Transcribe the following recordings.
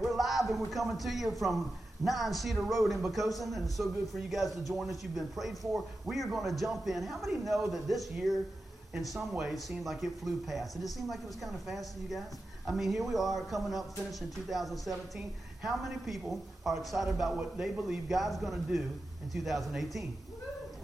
we're live and we're coming to you from Nine Cedar Road in Poquoson, and it's so good for you guys to join us. You've been prayed for. We are going to jump in. How many know that this year, in some ways, seemed like it flew past? It just seemed like it was kind of fast to you guys? I mean, here we are coming up, finishing 2017. How many people are excited about what they believe God's going to do in 2018?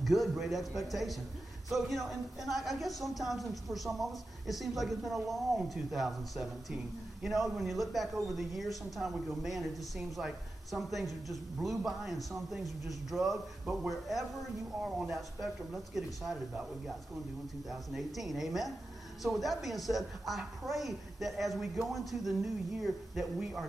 Good, great expectation. So, you know, and, and I, I guess sometimes for some of us, it seems like it's been a long 2017. You know, when you look back over the years, sometimes we go, man, it just seems like some things are just blew by and some things are just drug. But wherever you are on that spectrum, let's get excited about what God's going to do in 2018. Amen? So with that being said, I pray that as we go into the new year, that we are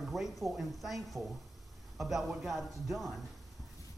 grateful and thankful about what God has done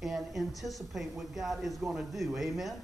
and anticipate what God is going to do. Amen?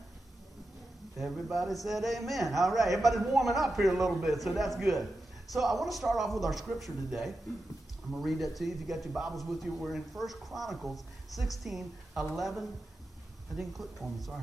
Everybody said amen. All right, everybody's warming up here a little bit, so that's good. So I want to start off with our scripture today. I'm going to read that to you. If you got your Bibles with you, we're in 1 Chronicles 16, 11. I didn't click for me, sorry.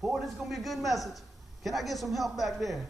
Boy, this is going to be a good message. Can I get some help back there?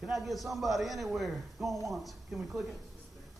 Can I get somebody anywhere? Going once. Can we click it?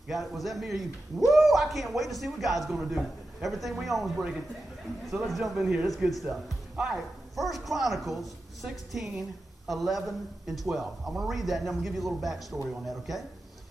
Got it? Was that me or you? Woo! I can't wait to see what God's going to do. Everything we own is breaking. So let's jump in here. That's good stuff. All right. First Chronicles 16, 11, and 12. I'm going to read that and I'm going to give you a little backstory on that, okay?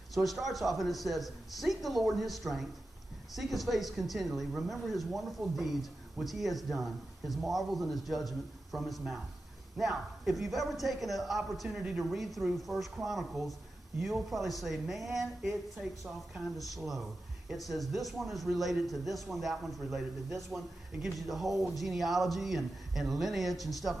So it starts off and it says, Seek the Lord in his strength, seek his face continually, remember his wonderful deeds which he has done, his marvels and his judgment from his mouth. Now, if you've ever taken an opportunity to read through First Chronicles, you'll probably say, man, it takes off kind of slow. It says this one is related to this one, that one's related to this one. It gives you the whole genealogy and, and lineage and stuff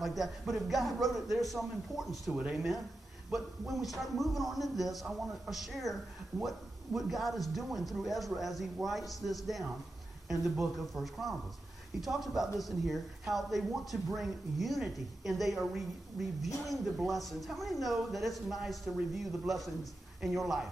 like that. But if God wrote it, there's some importance to it. Amen? But when we start moving on into this, I want to uh, share what, what God is doing through Ezra as he writes this down in the book of First Chronicles. He talks about this in here, how they want to bring unity and they are re- reviewing the blessings. How many know that it's nice to review the blessings in your life?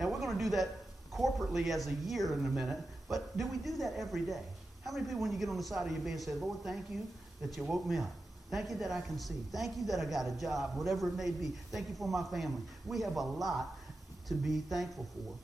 And we're going to do that corporately as a year in a minute, but do we do that every day? How many people, when you get on the side of your bed, say, Lord, thank you that you woke me up? Thank you that I can see. Thank you that I got a job, whatever it may be. Thank you for my family. We have a lot to be thankful for.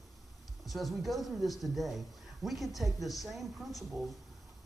So as we go through this today, we can take the same principles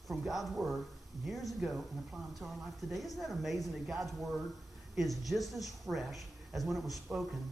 from God's Word years ago and apply them to our life today. Isn't that amazing that God's Word is just as fresh as when it was spoken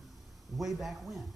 way back when?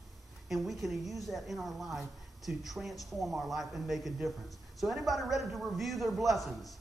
And we can use that in our life to transform our life and make a difference. So anybody ready to review their blessings?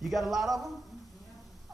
You got a lot of them?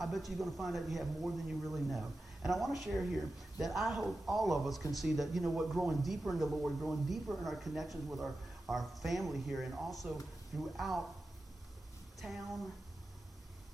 I bet you're going to find out you have more than you really know. And I want to share here that I hope all of us can see that, you know what, growing deeper in the Lord, growing deeper in our connections with our, our family here, and also throughout town,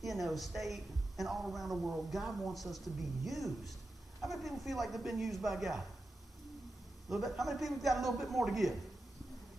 you know, state, and all around the world, God wants us to be used. How many people feel like they've been used by God? A little bit. How many people got a little bit more to give?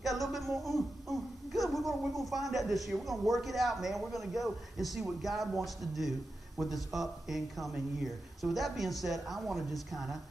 Got a little bit more. Mm, mm, good. We're going we're gonna find that this year. We're going to work it out, man. We're going to go and see what God wants to do with this up and coming year. So with that being said, I want to just kind of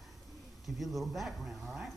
give you a little background, all right?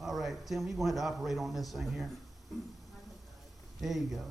All right, Tim, you're going to have to operate on this thing here. There you go.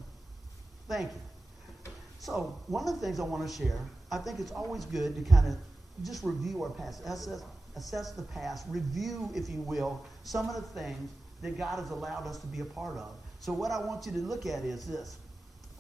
Thank you. So one of the things I want to share, I think it's always good to kind of just review our past, assess, assess the past, review, if you will, some of the things that God has allowed us to be a part of. So what I want you to look at is this.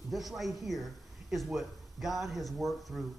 This right here is what God has worked through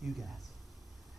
you guys.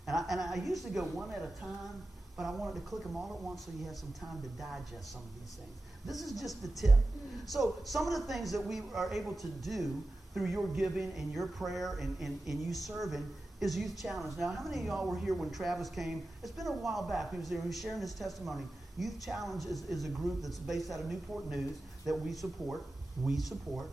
And I, and I used to go one at a time, but I wanted to click them all at once so you have some time to digest some of these things. This is just the tip. So some of the things that we are able to do through your giving and your prayer and, and, and you serving is Youth Challenge. Now, how many of y'all were here when Travis came? It's been a while back. He was there. He was sharing his testimony. Youth Challenge is, is a group that's based out of Newport News that we support. We support.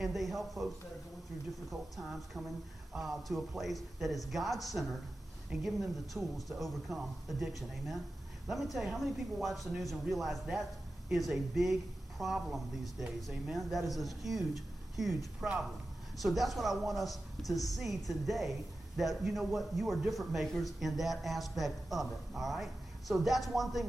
And they help folks that are going through difficult times coming uh, to a place that is God centered and giving them the tools to overcome addiction. Amen? Let me tell you, how many people watch the news and realize that is a big problem these days? Amen? That is a huge, huge problem. So that's what I want us to see today that, you know what, you are different makers in that aspect of it. All right? So that's one thing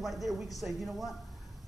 right there. We can say, you know what?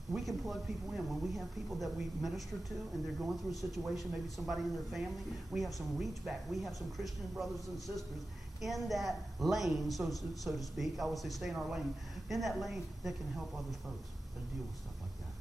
we can plug people in. When we have people that we minister to and they're going through a situation, maybe somebody in their family, we have some reach back. We have some Christian brothers and sisters in that lane, so, so to speak. I would say stay in our lane. In that lane that can help other folks that deal with stuff like that.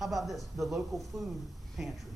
How about this? The local food pantry.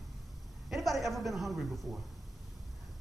Anybody ever been hungry before?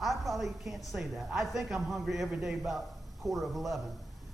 I probably can't say that. I think I'm hungry every day about quarter of 11.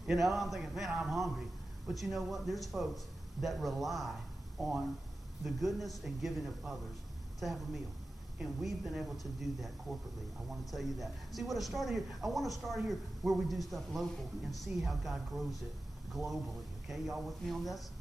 You know, I'm thinking, man, I'm hungry. But you know what? There's folks that rely on the goodness and giving of others to have a meal. And we've been able to do that corporately. I want to tell you that. See, what I started here, I want to start here where we do stuff local and see how God grows it globally. Okay, y'all with me on this?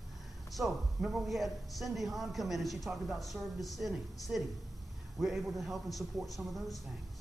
So, remember we had Cindy Hahn come in and she talked about serve the city. city. We we're able to help and support some of those things.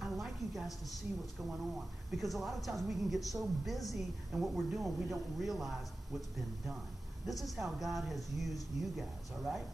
I like you guys to see what's going on because a lot of times we can get so busy in what we're doing, we don't realize what's been done. This is how God has used you guys, all right?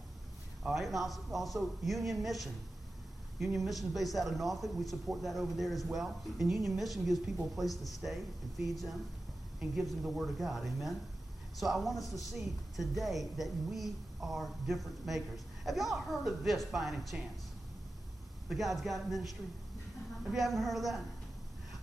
All right, and also, also Union Mission. Union Mission is based out of Norfolk. We support that over there as well. And Union Mission gives people a place to stay and feeds them and gives them the Word of God. Amen? So I want us to see today that we are difference makers. Have y'all heard of this by any chance? The God's Got ministry? Have you haven't heard of that?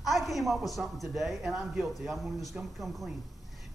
I came up with something today, and I'm guilty. I'm going to just come, come clean.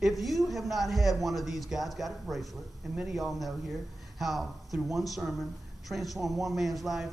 If you have not had one of these God's Got a bracelet, and many of y'all know here how through one sermon transform one man's life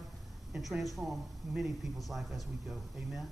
and transform many people's life as we go. Amen.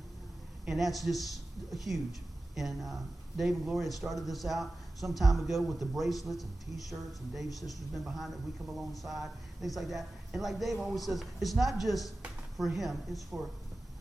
And that's just huge. And uh, Dave and Gloria had started this out some time ago with the bracelets and T-shirts, and Dave's sister's been behind it. We come alongside, things like that. And like Dave always says, it's not just for him; it's for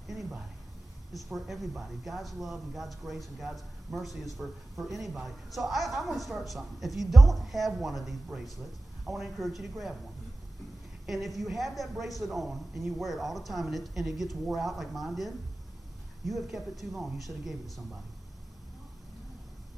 anybody. It's for everybody. God's love and God's grace and God's mercy is for, for anybody. So I, I want to start something. If you don't have one of these bracelets, I want to encourage you to grab one. And if you have that bracelet on and you wear it all the time and it, and it gets wore out like mine did, you have kept it too long. You should have gave it to somebody.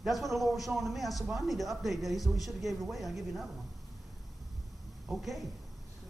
That's what the Lord was showing to me. I said, well, I need to update that. He said, you should have gave it away. I'll give you another one. Okay.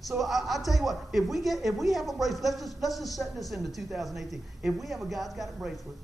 So I, will tell you what, if we get if we have a bracelet, let's just let's just set this into 2018. If we have a God's got a bracelet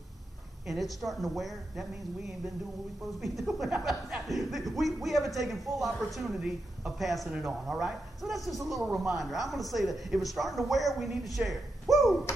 and it's starting to wear, that means we ain't been doing what we're supposed to be doing. we, we haven't taken full opportunity of passing it on, all right? So that's just a little reminder. I'm going to say that if it's starting to wear, we need to share. Woo!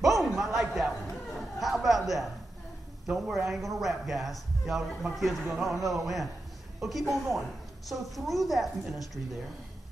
Boom! I like that one. How about that? Don't worry, I ain't going to rap, guys. Y'all, my kids are going, oh no, man. Well, keep on going. So through that ministry there,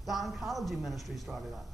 the oncology ministry started up.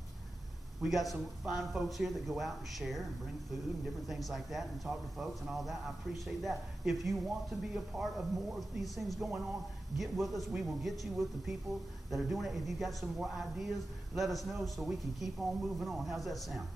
We got some fine folks here that go out and share and bring food and different things like that and talk to folks and all that. I appreciate that. If you want to be a part of more of these things going on, get with us. We will get you with the people that are doing it. If you got some more ideas, let us know so we can keep on moving on. How's that sound?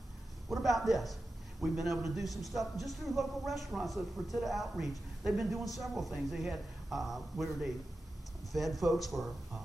What about this? We've been able to do some stuff just through local restaurants for Fertitta Outreach. They've been doing several things. They had uh, where they fed folks for uh,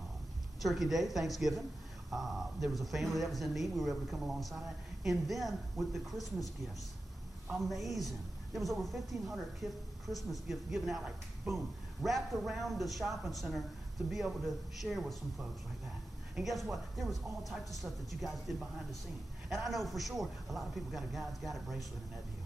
Turkey Day, Thanksgiving. Uh, there was a family that was in need. We were able to come alongside. And then with the Christmas gifts, amazing. There was over 1,500 gift, Christmas gifts given out, like boom, wrapped around the shopping center to be able to share with some folks like that. And guess what? There was all types of stuff that you guys did behind the scene. And I know for sure a lot of people got a God's got a bracelet in that deal.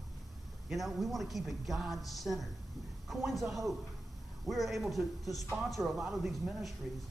You know, we want to keep it God centered. Coins of Hope. We were able to, to sponsor a lot of these ministries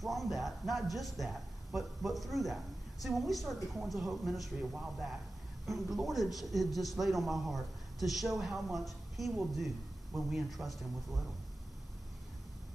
from that, not just that, but, but through that. See, when we started the Coins of Hope ministry a while back, the Lord had, had just laid on my heart to show how much He will do when we entrust Him with little.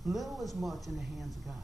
Little is much in the hands of God.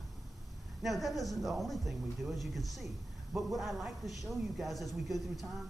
Now, that isn't the only thing we do, as you can see. But what I like to show you guys as we go through time,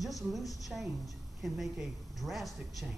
just loose change can make a drastic change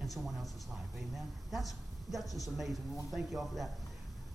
in someone else's life. Amen. That's that's just amazing. We want to thank you all for that.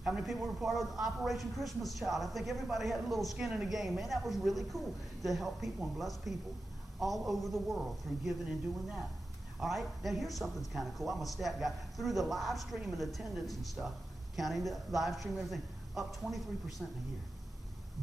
How many people were part of Operation Christmas Child? I think everybody had a little skin in the game. Man, that was really cool to help people and bless people all over the world through giving and doing that. All right? Now, here's something that's kind of cool. I'm a stat guy. Through the live stream and attendance and stuff, counting the live stream and everything, up 23% in a year.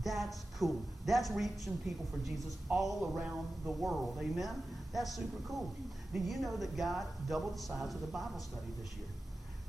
That's cool. That's reaching people for Jesus all around the world. Amen? That's super cool. Do you know that God doubled the size of the Bible study this year?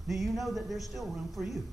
Do you know that there's still room for you?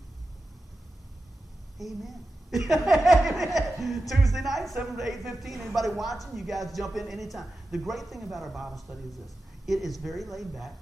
Amen. Tuesday night, 7 to 8.15. Anybody watching, you guys jump in anytime. The great thing about our Bible study is this. It is very laid back.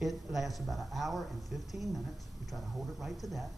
It lasts about an hour and 15 minutes. We try to hold it right to that.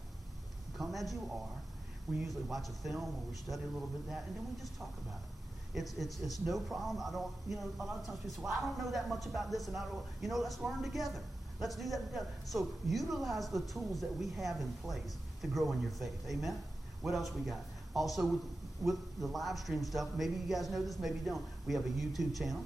Come as you are. We usually watch a film or we study a little bit of that, and then we just talk about it. It's, it's, it's no problem. I don't, you know, a lot of times people say, well, I don't know that much about this, and I don't, you know, let's learn together. Let's do that together. So utilize the tools that we have in place to grow in your faith. Amen? What else we got? Also, with, with the live stream stuff, maybe you guys know this, maybe you don't. We have a YouTube channel.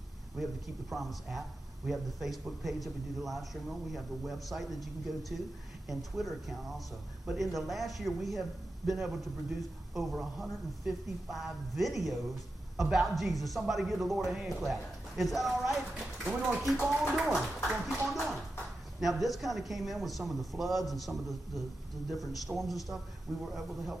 We have the Keep the Promise app. We have the Facebook page that we do the live stream on. We have the website that you can go to and Twitter account also. But in the last year, we have been able to produce over 155 videos about Jesus. Somebody give the Lord a hand clap. Is that all right? And we're going to keep on doing. We're going to keep on doing. Now, this kind of came in with some of the floods and some of the, the, the, different storms and stuff. We were able to help.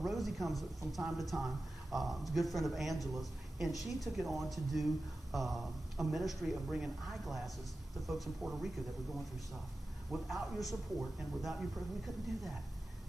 Rosie comes from time to time. Uh, a good friend of Angela's. And she took it on to do uh, a ministry of bringing eyeglasses to folks in Puerto Rico that were going through stuff. Without your support and without your prayer, we couldn't do that.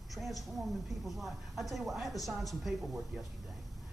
Transforming people's lives. I tell you what, I had to sign some paperwork yesterday.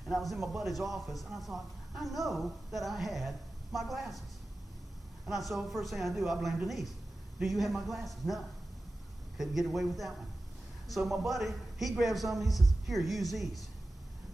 And I was in my buddy's office, and I thought, I know that I had my glasses. And I so first thing I do, I blame Denise. Do you have my glasses? No. Couldn't get away with that one. So my buddy, he grabs some, he says, Here, use these.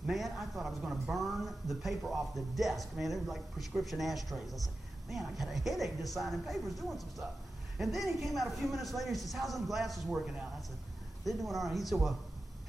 Man, I thought I was going to burn the paper off the desk. Man, they were like prescription ashtrays. I said, Man, I got a headache just signing papers, doing some stuff. And then he came out a few minutes later. He says, How's them glasses working out? I said, They're doing all right. He said, Well,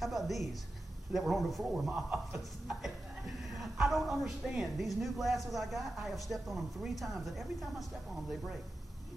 how about these that were on the floor in my office? I don't understand. These new glasses I got, I have stepped on them three times, and every time I step on them, they break.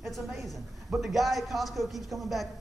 It's amazing. But the guy at Costco keeps coming back.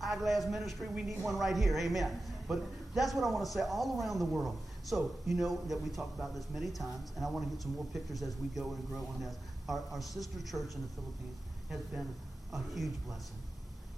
Eyeglass ministry, we need one right here. Amen. But that's what I want to say all around the world. So, you know that we talked about this many times, and I want to get some more pictures as we go and grow on this. Our, our sister church in the Philippines has been a huge blessing.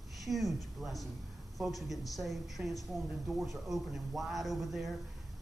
Huge blessing. Folks are getting saved, transformed, and doors are open and wide over there.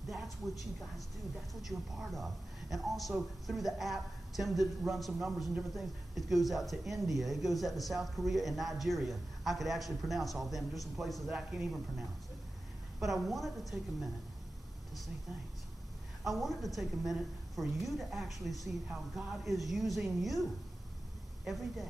That's what you guys do. That's what you're a part of. And also through the app, Tim did run some numbers and different things. It goes out to India, it goes out to South Korea and Nigeria. I could actually pronounce all them. There's some places that I can't even pronounce. But I wanted to take a minute to say thanks. I wanted to take a minute for you to actually see how God is using you every day,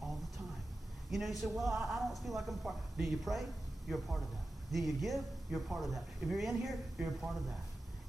all the time. You know, you say, well, I, I don't feel like I'm part. Do you pray? You're a part of that. Do you give? You're a part of that. If you're in here, you're a part of that.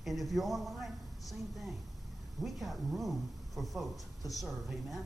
And if you're online, same thing. We got room for folks to serve. Amen.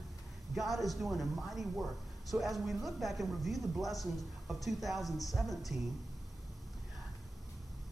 God is doing a mighty work. So as we look back and review the blessings of 2017,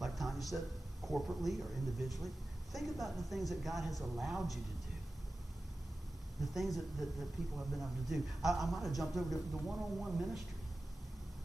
like Tanya said, corporately or individually, think about the things that God has allowed you to do. The things that, that, that people have been able to do. I, I might have jumped over to the one-on-one ministry.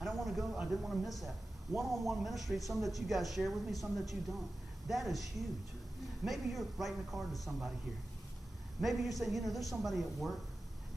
I don't want to go, I didn't want to miss that. One-on-one ministry, some that you guys share with me, some that you don't. That is huge. Maybe you're writing a card to somebody here. Maybe you're saying, you know, there's somebody at work,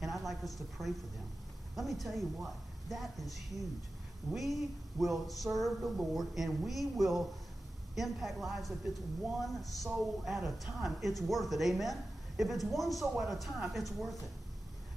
and I'd like us to pray for them. Let me tell you what, that is huge. We will serve the Lord, and we will impact lives if it's one soul at a time. It's worth it. Amen? If it's one soul at a time, it's worth it.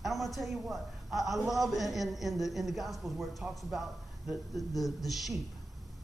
And I'm going to tell you what, I, I love in, in, in, the, in the Gospels where it talks about the, the, the, the sheep,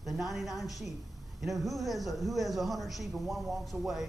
the 99 sheep. You know, who has, a, who has 100 sheep and one walks away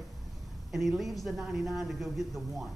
and he leaves the 99 to go get the one?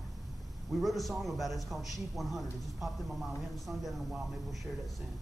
We wrote a song about it. It's called Sheep 100. It just popped in my mind. We haven't sung that in a while. Maybe we'll share that soon.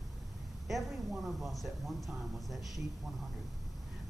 Every one of us at one time was that sheep 100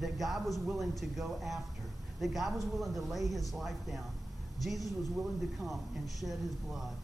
that God was willing to go after, that God was willing to lay his life down. Jesus was willing to come and shed his blood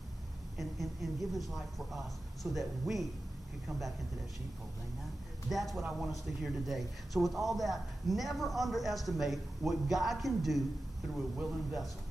and, and, and give his life for us so that we could come back into that sheepfold. Amen? That's what I want us to hear today. So with all that, never underestimate what God can do through a willing vessel.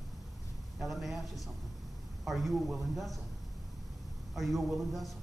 Now let me ask you something. Are you a willing vessel? Are you a willing vessel?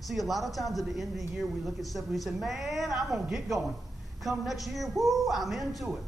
See, a lot of times at the end of the year, we look at stuff and we say, man, I'm going to get going. Come next year, whoo, I'm into it.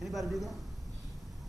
Anybody do that?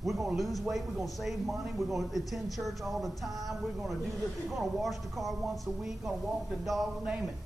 We're going to lose weight. We're going to save money. We're going to attend church all the time. We're going to do this. We're going to wash the car once a week. Going to walk the dog. Name it.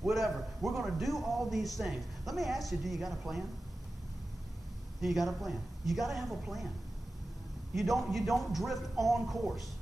Whatever. We're going to do all these things. Let me ask you: Do you got a plan? You got a plan? You got to have a plan. You don't. You don't drift on course.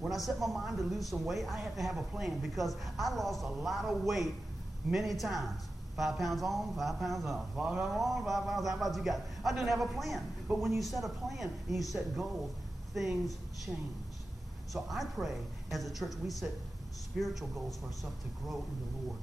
When I set my mind to lose some weight, I have to have a plan because I lost a lot of weight many times. Five pounds on, five pounds off. Five pounds on, five pounds off. How about you guys? I didn't have a plan. But when you set a plan and you set goals, things change. So I pray as a church, we set spiritual goals for ourselves to grow in the Lord.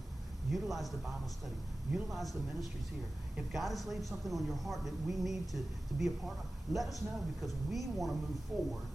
Utilize the Bible study. Utilize the ministries here. If God has laid something on your heart that we need to, to be a part of, let us know because we want to move forward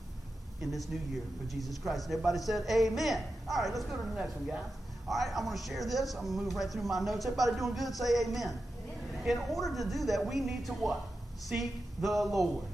in this new year for Jesus Christ. And everybody said, Amen. All right, let's go to the next one, guys. All right, I'm going to share this. I'm going to move right through my notes. Everybody doing good? Say amen. amen. in order to do that, we need to what? Seek the Lord.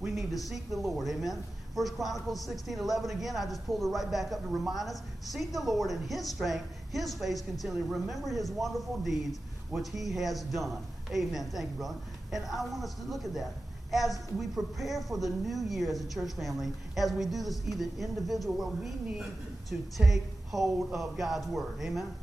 We need to seek the Lord. Amen. First Chronicles 16, 11 again, I just pulled it right back up to remind us. Seek the Lord in his strength, his face continually. Remember his wonderful deeds, which he has done. Amen. Thank you, brother. And I want us to look at that. As we prepare for the new year as a church family, as we do this either individual, where we need to take hold of God's word. Amen.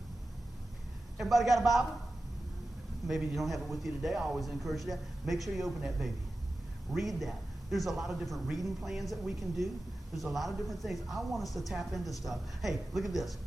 Everybody got a Bible? Maybe you don't have it with you today. I always encourage you that. Make sure you open that baby. Read that. There's a lot of different reading plans that we can do. There's a lot of different things. I want us to tap into stuff. Hey, look at this.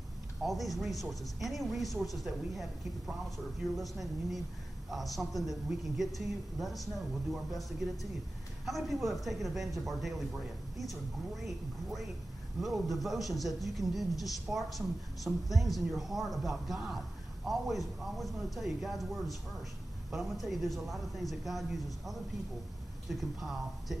All these resources, any resources that we have to keep the promise, or if you're listening and you need uh, something that we can get to you, let us know. We'll do our best to get it to you. How many people have taken advantage of our daily bread? These are great, great little devotions that you can do to just spark some, some things in your heart about God. Always, always going to tell you, God's word is first. But I'm going to tell you, there's a lot of things that God uses other people to compile to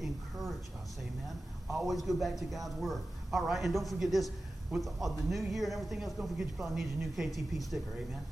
encourage us. Amen. Always go back to God's word. All right, and don't forget this with the, uh, the new year and everything else. Don't forget you probably need your new KTP sticker. Amen.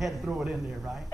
I had to throw it in there, right?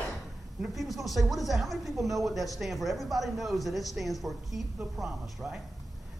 And people's going to say, "What is that?" How many people know what that stands for? Everybody knows that it stands for "Keep the Promise," right?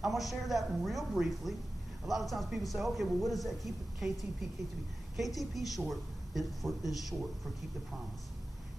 I'm going to share that real briefly. A lot of times people say, "Okay, well, what is that? Keep KTP, KTP." KTP short is, for, is short for "Keep the Promise."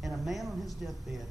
And a man on his deathbed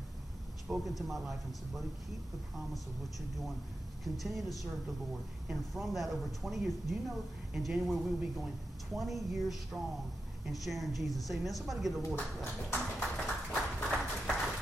spoke into my life and said, buddy, keep the promise of what you're doing. Continue to serve the Lord. And from that, over 20 years, do you know in January we will be going 20 years strong in sharing Jesus? Amen. Somebody get the Lord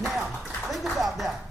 Now, think about that.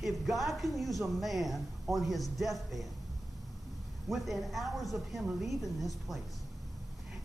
If God can use a man on his deathbed within hours of him leaving this place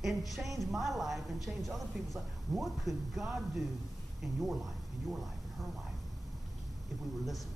and change my life and change other people's life, what could God do in your life, in your life, in her life? if we were listening,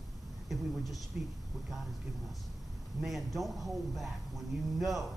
if we would just speak what God has given us. Man, don't hold back when you know,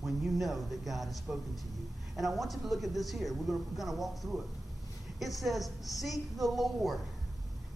when you know that God has spoken to you. And I want you to look at this here. We're going to, we're going to walk through it. It says, seek the Lord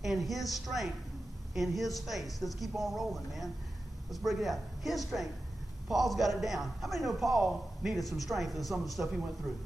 and his strength in his face. Let's keep on rolling, man. Let's break it out. His strength. Paul's got it down. How many know Paul needed some strength in some of the stuff he went through?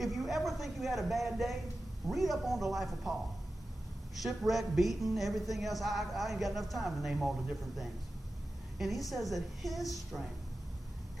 If you ever think you had a bad day, read up on the life of Paul Shipwreck, beaten, everything else. I, I ain't got enough time to name all the different things. And he says that his strength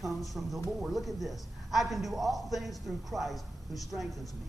comes from the Lord. Look at this. I can do all things through Christ who strengthens me.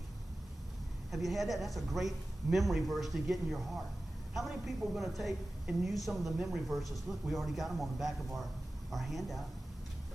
Have you had that? That's a great memory verse to get in your heart. How many people are going to take and use some of the memory verses? Look, we already got them on the back of our, our handout.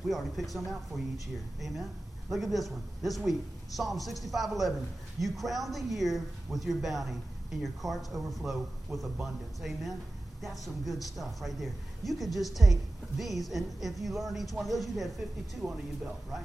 We already picked some out for you each year. Amen? Look at this one. This week, Psalm 65 11. You crown the year with your bounty and your carts overflow with abundance. Amen? That's some good stuff right there. You could just take these, and if you learned each one of those, you'd have 52 under your belt, right?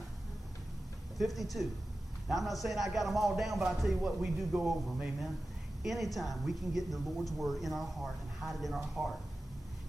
52. Now, I'm not saying I got them all down, but I tell you what, we do go over them. Amen? Anytime we can get the Lord's word in our heart and hide it in our heart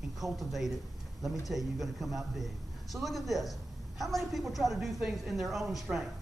and cultivate it, let me tell you, you're going to come out big. So look at this. How many people try to do things in their own strength?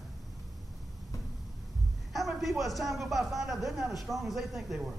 How many people, as time goes by, find out they're not as strong as they think they were?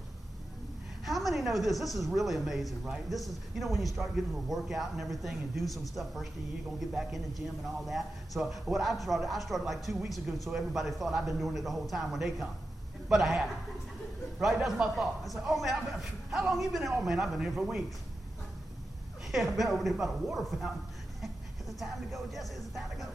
How many know this? This is really amazing, right? This is, you know, when you start getting to work out and everything and do some stuff first of the year, you're going to get back in the gym and all that. So what I started, I started like two weeks ago, so everybody thought I've been doing it the whole time when they come. But I haven't. Right? That's my thought. I said, oh man, been, how long you been here? Oh man, I've been here for weeks. Yeah, I've been over there by the water fountain. it's the time to go, Jesse. It's the time to go.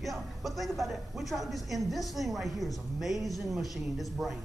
You know, but think about it. We try to do this, and this thing right here is amazing machine, this brain.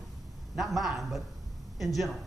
Not mine, but in general.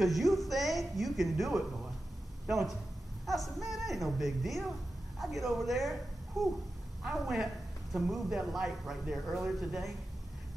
Because you think you can do it, boy, don't you? I said, man, that ain't no big deal. I get over there, whew, I went to move that light right there earlier today,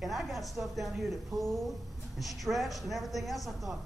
and I got stuff down here that pulled and stretched and everything else. I thought,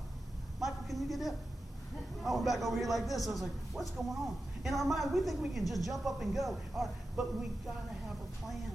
Michael, can you get that? I went back over here like this. I was like, what's going on? In our mind, we think we can just jump up and go. but we got to have a plan.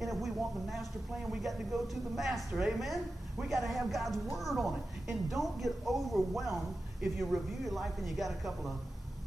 And if we want the master plan, we got to go to the master. Amen? We got to have God's word on it. And don't get overwhelmed if you review your life and you got a couple of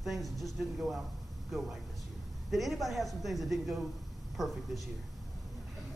things that just didn't go out go right this year. Did anybody have some things that didn't go perfect this year?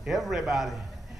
Everybody.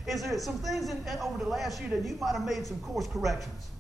Is there some things in, over the last year that you might have made some course corrections?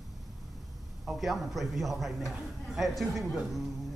Okay, I'm to pray for y'all right now. I had two people go, mm,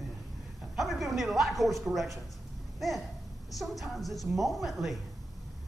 how many people need a lot of course corrections? Man, sometimes it's momently.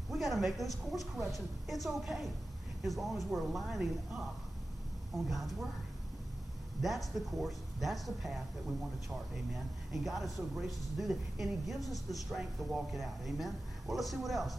We got to make those course corrections. It's okay as long as we're lining up on God's Word. That's the course, that's the path that we want to chart, amen. And God is so gracious to do that. And He gives us the strength to walk it out, amen. Well, let's see what else.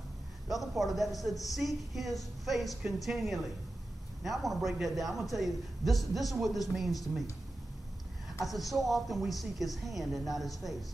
The other part of that is said, seek His face continually. Now, I want to break that down. I'm going to tell you, this, this is what this means to me. I said, so often we seek His hand and not His face.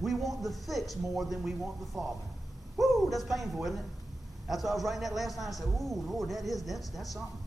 We want the fix more than we want the Father. Woo, that's painful, isn't it? That's why I was writing that last night. I said, ooh, Lord, that is, that's, that's something.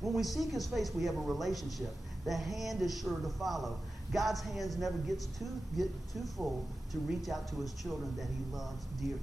When we seek his face, we have a relationship. The hand is sure to follow. God's hands never gets too, get too full to reach out to his children that he loves dearly.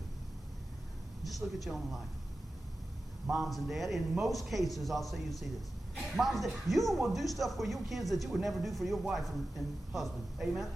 Just look at your own life. Moms and dad, in most cases, I'll say you see this. Moms, dad, you will do stuff for your kids that you would never do for your wife and, and husband. Amen?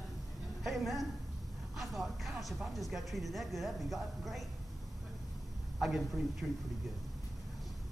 Amen? I thought, gosh, if I just got treated that good, that'd be great. I get treated pretty, pretty good.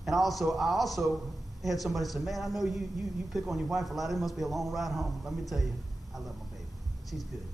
And also, I also had somebody say, man, I know you, you, you pick on your wife a lot. It must be a long ride home. Let me tell you, I love my baby. She's good.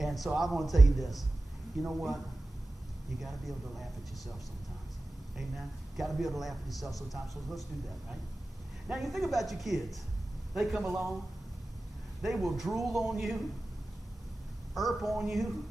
And so I want to tell you this. You know what? You got to be able to laugh at yourself sometimes. Amen? Got to be able to laugh at yourself sometimes. So let's do that, right? Now, you think about your kids. They come along. They will drool on you, erp on you,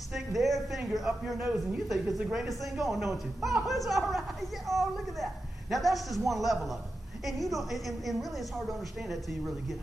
stick their finger up your nose, and you think it's the greatest thing going, don't you? Oh, it's all right. Yeah, oh, look at that. Now, that's just one level of it. And you don't, and, and really it's hard to understand that until you really get it.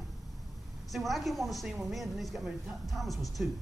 See, when I came on the scene, when me and Denise got married, Thomas was two.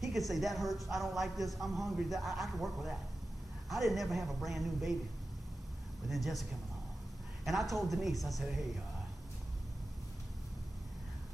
He could say, that hurts, I don't like this, I'm hungry, that, I, I could work with that. I didn't ever have a brand new baby. But then Jessica came along. And I told Denise, I said, hey,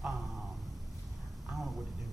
uh, um, I don't know what to do.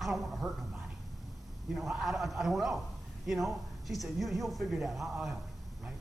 I don't want to hurt nobody. You know, I, I, I don't know. You know, she said, you, you'll figure it out. I'll, I'll help you, right?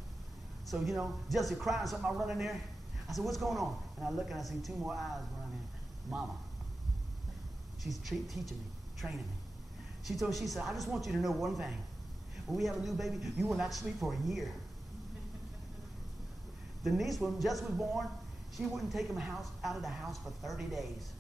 So, you know, Jesse crying something, I run in there. I said, what's going on? And I look and I see two more eyes running in. Mama. She's tre- teaching me, training me. She told, she said, I just want you to know one thing. When we have a new baby, you will not sleep for a year. Denise, when Jess was born, she wouldn't take him house, out of the house for 30 days.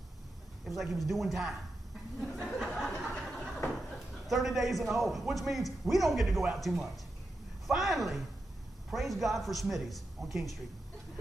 It was like he was doing time. 30 days in a hole, which means we don't get to go out too much. Finally, praise God for Smitty's on King Street.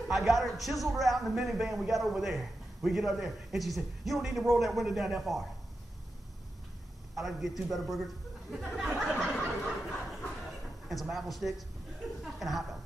I got her, chiseled her out in the minivan. We got over there. We get up there. And she said, You don't need to roll that window down that far. I'd like to get two better burgers and some apple sticks and a hot dog.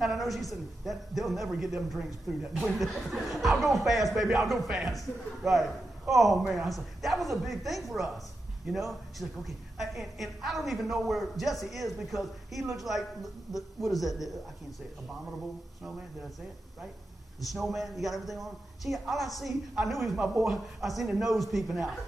And I know she said that they'll never get them drinks through that window. I'll go fast, baby. I'll go fast. Right. Oh man, I said that was a big thing for us. You know, she's like, okay, and, and I don't even know where Jesse is because he looks like the, the, what is that? The, I can't say it. Abominable snowman. Did I say it right? The snowman. You got everything on. She, all I see, I knew he was my boy. I seen the nose peeping out.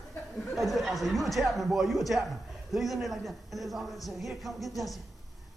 That's it. I said, you a Chapman boy. You a Chapman. So he's in there like that, and there's all that. Said, here, come get Jesse.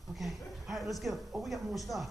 Okay, all right, let's go. Oh, we got more stuff.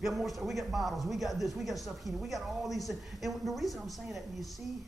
We got more stuff. We got bottles. We got this. We got stuff heated. We got all these things. And the reason I'm saying that, you see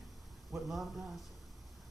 what love does?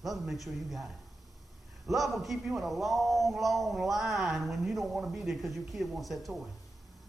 Love will make sure you got it. Love will keep you in a long, long line when you don't want to be there because your kid wants that toy.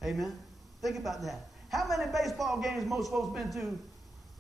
Amen? Think about that. How many baseball games most folks been to?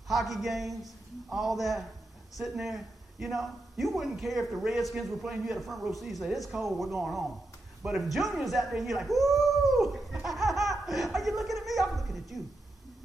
Hockey games, all that, sitting there. You know, you wouldn't care if the Redskins were playing. You had a front row seat and say, it's cold, we're going home. But if Junior's out there, you're like, woo! Are you looking at me? I'm looking at you.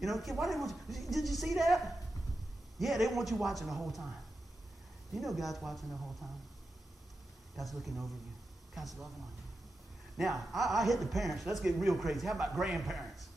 You know, kid, why didn't you, did you see that? Yeah, they want you watching the whole time. You know God's watching the whole time? God's looking over you. God's loving on you. Now, I, I hit the parents. Let's get real crazy. How about grandparents?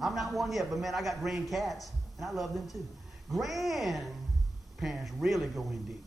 I'm not one yet, but man, I got grandcats, and I love them too. Grandparents really go in deep.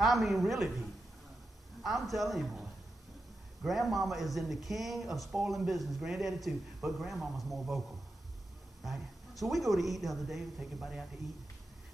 I mean, really deep. I'm telling you, boy. Grandmama is in the king of spoiling business, granddaddy too, but grandmama's more vocal, right? So we go to eat the other day, we take everybody out to eat.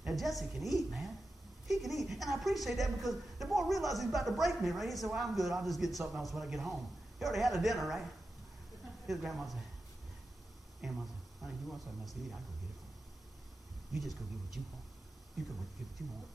Now Jesse can eat, man. He can eat. And I appreciate that because the boy realized he's about to break me, right? He said, Well, I'm good. I'll just get something else when I get home. He already had a dinner, right? His grandma said, Grandma said, honey, you want something else to eat? I'll go get it for you. You just go get what you want. You go get what you want.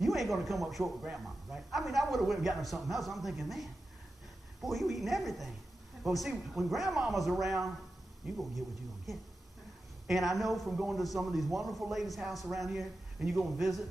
You ain't going to come up short with grandma, right? I mean, I would have went and gotten her something else. I'm thinking, man, boy, you eating everything. Well, see, when grandmama's around, you going to get what you going to get. And I know from going to some of these wonderful ladies' house around here, and you go and visit,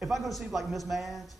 if I go see like Miss Madge,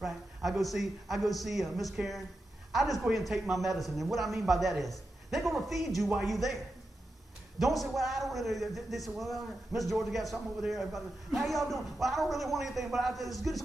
right? I go see, I go see uh, Miss Karen. I just go ahead and take my medicine. And what I mean by that is, they're going to feed you while you're there. Don't say, well, I don't really. They say, well, Miss Georgia got something over there. Everybody, how y'all doing? Well, I don't really want anything, but I, it's good.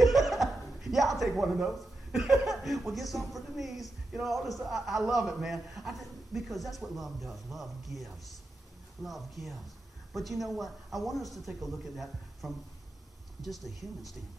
yeah, I'll take one of those. well, get something for Denise. You know, all this. I, I love it, man. I, because that's what love does. Love gives. Love gives. But you know what? I want us to take a look at that from just a human standpoint.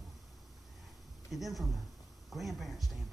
And then from a grandparent standpoint.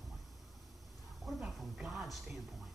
What about from God's standpoint?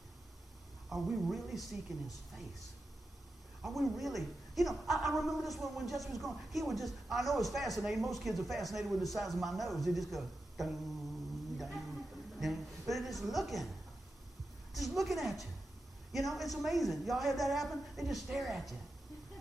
Are we really seeking his face? Are we really? You know, I, I remember this one when Jesse was growing. He would just, I know it's fascinating. Most kids are fascinated with the size of my nose. They just go, ding. But they're just looking. Just looking at you. You know, it's amazing. Y'all have that happen? They just stare at you.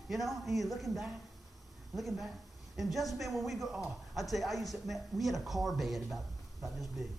You know, and you're looking back, looking back. And just been when we go, oh, I tell you, I used to, man, we had a car bed about, about this big.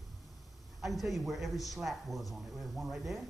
I can tell you where every slat was on it. There's one right there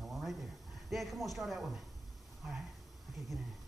and one right there. Dad, come on, start out with me. All right. Okay, get in there.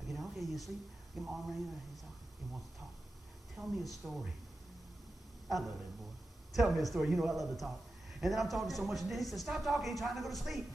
I get in. Okay, you sleep? Give him arm around you. He's talking. He wants to talk. Tell me a story. I love that boy. Tell me a story. You know I love to talk. And then I'm talking so much. And then he says, stop talking. He's trying to go to sleep.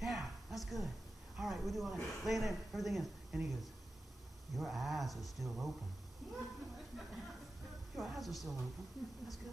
Yeah, that's good. All right, we do all that. Laying there, everything is. And he goes, Your eyes are still open. Your eyes are still open. That's good.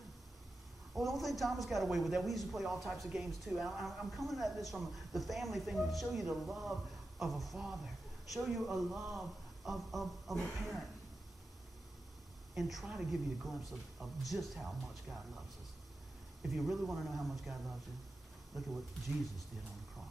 Oh, don't think Thomas got away with that. We used to play all types of games too. I, am coming at this from the family thing to show you the love of a father, show you a love of, of, of a parent, and try to give you a glimpse of, of just how much God loves us. If you really want to know how much God loves you, look at what Jesus did on the cross.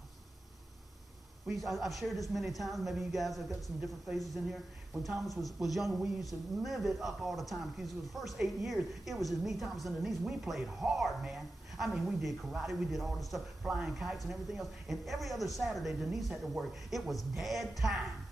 We, I, have shared this many times. Maybe you guys have got some different phases in here. When Thomas was, was younger, we used to live it up all the time because was the first eight years, it was just me, Thomas, and Denise. We played hard, man. I mean, we did karate, we did all this stuff, flying kites and everything else. And every other Saturday, Denise had to work. It was dad time.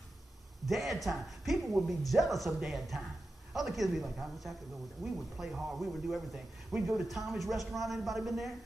Dad time. People would be jealous of dad time. Other kids would be like, I wish I could go with that. We would play hard. We would do everything. We'd go to Tommy's restaurant. Anybody been there?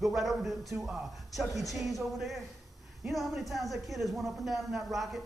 Go right over to, to uh, Chuck E. Cheese over there. You know how many times that kid has went up and down in that rocket?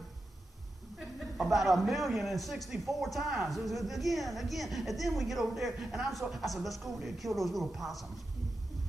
About a million and sixty-four times. Again, again. And then we get over there, and I'm so, I said, let's go over there and kill those little possums.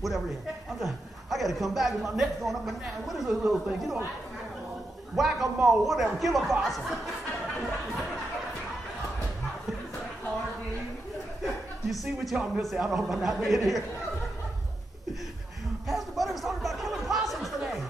Whatever it is. I'm just, I got to come back with my neck going up and down. What is those little things? You know, whack-a-mole, whatever. Kill a possum. you see what y'all miss out on by not being here? Pastor Buddy was talking about killing possums today.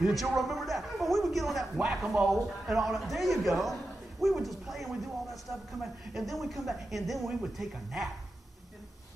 Did you remember that? But we would get on that whack-a-mole and all that. There you go. We would just play and we do all that stuff and come back. And then we come back and then we would take a nap.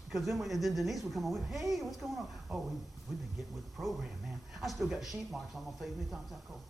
Because then, we, and then Denise would come on. Hey, what's going on? Oh, we, we've been getting with the program, man. I still got sheet marks on my face. Many times I call.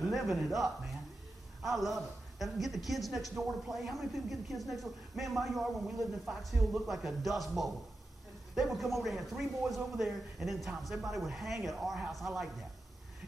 Living it up, man. I love it. And get the kids next door to play. How many people get the kids next door? Man, my yard when we lived in Fox Hill looked like a dust bowl. They would come over there, had three boys over there, and then Thomas. Everybody would hang at our house. I like that.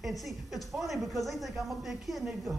And see, it's funny because they think I'm a big kid and they go,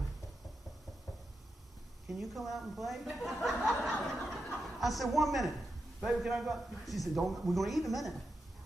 Can you come out and play? I said, One minute. Baby, can I go? She said, Don't, we're going to eat in a minute.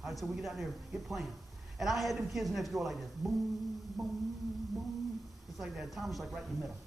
All right, so we get out there, get playing. And I had them kids next door like this. Boom, boom, boom. It's like that. Tom's like right in the middle.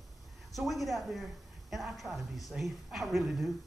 So we get out there, and I try to be safe. I really do.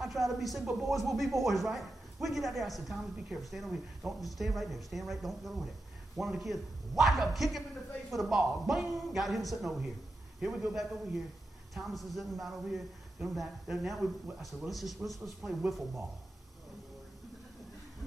I try to be safe, but boys will be boys, right? We get out there. I said, Thomas, be careful. Stand over here. Don't just stand right there. Stand right. Don't go over there. One of the kids, whack up, kick him in the face with a ball. Bing! Got him sitting over here. Here we go back over here. Thomas is sitting about over here. Going back. Now we, I said, well, let's just let's, let's play wiffle ball. Oh,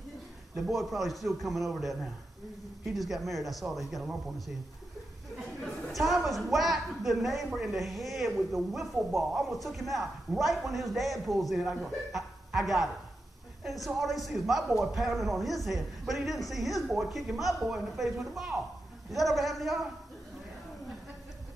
the boy probably still coming over that now. He just got married. I saw that. He got a lump on his head. Thomas whacked the neighbor in the head with the wiffle ball. Almost took him out. Right when his dad pulls in, I go, I, I got it. And so all they see is my boy pounding on his head, but he didn't see his boy kicking my boy in the face with the ball. Does that ever happen to y'all?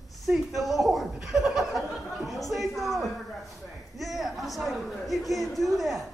Seek the Lord. Seek the Lord. Yeah, I was like, you can't do that.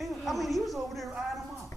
I mean, he was over there eyeing them up.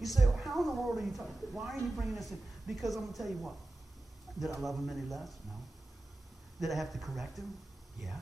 You say, well, how in the world are you talking? Why are you bringing this in? Because I'm going to tell you what. Did I love him any less? No. Did I have to correct him? Yeah.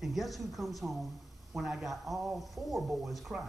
And guess who comes home when I got all four boys crying.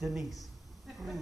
Denise. Mm.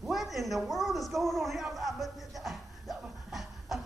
what in the world is going on here? I,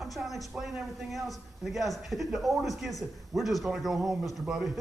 am trying to explain everything else. And the guys, the oldest kid said, We're just going to go home, Mr. Buddy.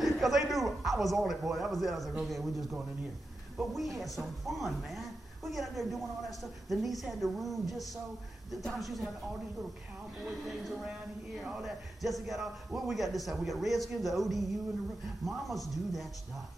Because they knew I was on it, boy. That was it. I was like, Okay, we're just going in here. But we had some fun, man. We get out there doing all that stuff. Denise had the room just so. The time she was having all these little cowboy things around here, all that. Jesse got all. What we got this time? We got Redskins, the ODU in the room. Mamas do that stuff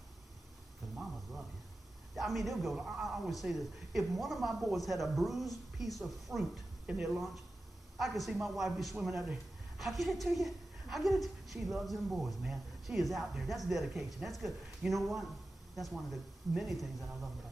because mamas love you. I mean, they'll go. I, I always say this: if one of my boys had a bruised piece of fruit in their lunch, I could see my wife be swimming out there. I'll get it to you. I'll get it. To She loves them boys, man. She is out there. That's dedication. That's good. You know what? That's one of the many things that I love about.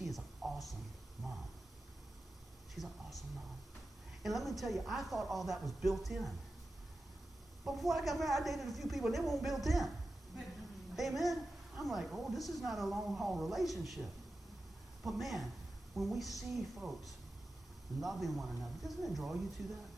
She is an awesome mom. She's an awesome mom. And let me tell you, I thought all that was built in. But before I got married, I dated a few people, and they weren't built in. Amen? I'm like, oh, this is not a long haul relationship. But man, when we see folks loving one another, doesn't it draw you to that?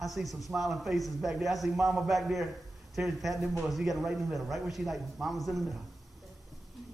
I see some smiling faces back there. I see Mama back there. Terry's patting them boys. You got them right in the middle, right where she like. Mama's in the middle.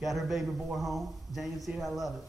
Got her baby boy home. Jane's here. I love it.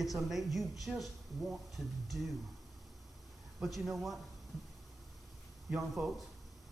It's amazing. You just want to do. But you know what? Young folks,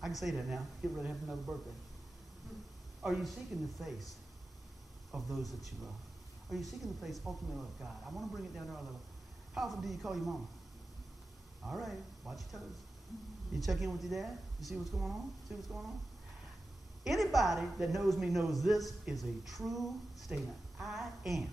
I can say that now. Get ready to have another birthday. Are you seeking the face of those that you love? Are you seeking the face ultimately of God? I want to bring it down to our level. How often do you call your mama? All right, watch your toes. You check in with your dad. You see what's going on. See what's going on. Anybody that knows me knows this is a true statement. I am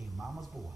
a mama's boy.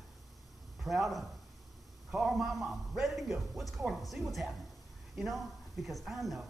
Proud of it. Call my mama. Ready to go. What's going on? See what's happening. You know, because I know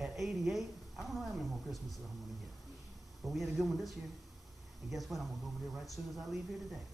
at 88, I don't know how many more Christmases I'm going to get. But we had a good one this year. And guess what? I'm going to go over there right as soon as I leave here today.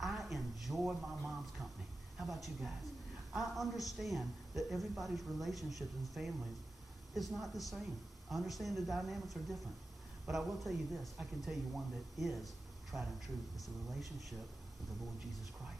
I enjoy my mom's company. How about you guys? I understand that everybody's relationships and families is not the same. I understand the dynamics are different. But I will tell you this. I can tell you one that is tried and true. It's a relationship with the Lord Jesus Christ.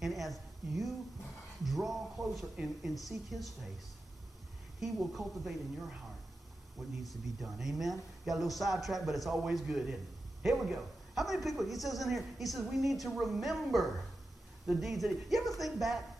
And as you draw closer and, and seek his face, he will cultivate in your heart what needs to be done. Amen? Got a little sidetrack, but it's always good, isn't it? Here we go. How many people, he says in here, he says we need to remember the deeds that he, you ever think back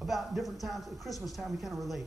about different times. At Christmas time, we kind of relate.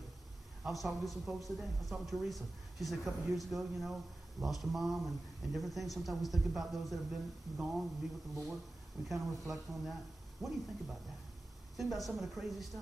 I was talking to some folks today. I was talking to Teresa. She said a couple years ago, you know, lost her mom and, and different things. Sometimes we think about those that have been gone, be with the Lord. We kind of reflect on that. What do you think about that? Think about some of the crazy stuff.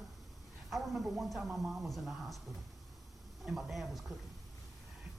I remember one time my mom was in the hospital and my dad was cooking.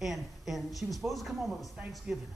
And, and she was supposed to come home. It was Thanksgiving.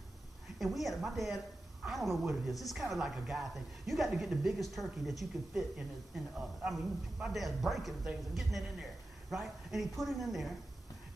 And we had, my dad I don't know what it is. It's kind of like a guy thing. You got to get the biggest turkey that you can fit in the, in the oven. I mean, my dad's breaking things and getting it in there, right? And he put it in there,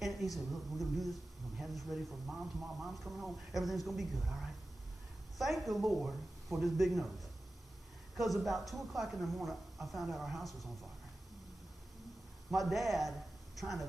and he said, look, we're going to do this. We're going to have this ready for mom tomorrow. Mom's coming home. Everything's going to be good, all right? Thank the Lord for this big nose. Because about 2 o'clock in the morning, I found out our house was on fire. My dad, trying to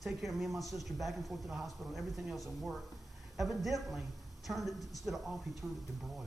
take care of me and my sister back and forth to the hospital and everything else and work, evidently turned it, instead of off, he turned it to broil.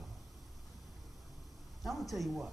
Now, I'm going to tell you what.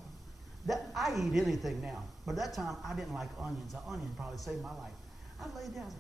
That, I eat anything now, but at that time I didn't like onions. An onion probably saved my life. I laid down, like,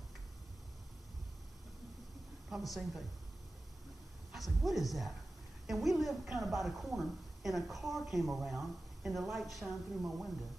probably the same thing. I like, what is that? And we lived kind of by the corner, and a car came around, and the light shined through my window,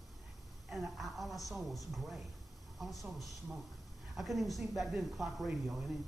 and I, all I saw was gray. All I saw was smoke. I couldn't even see back then clock radio. Any,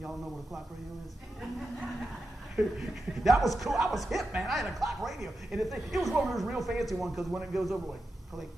y'all know what a clock radio is? that was cool. I was hip, man. I had a clock radio. And the thing, it was one of those real fancy ones because when it goes over, like, click.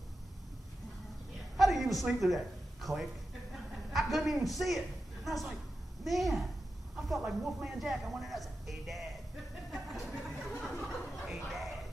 How do you even sleep through that? Click. I couldn't even see it. And I was like, man, I felt like Wolfman Jack. I went in and I said, hey, Dad. hey, Dad.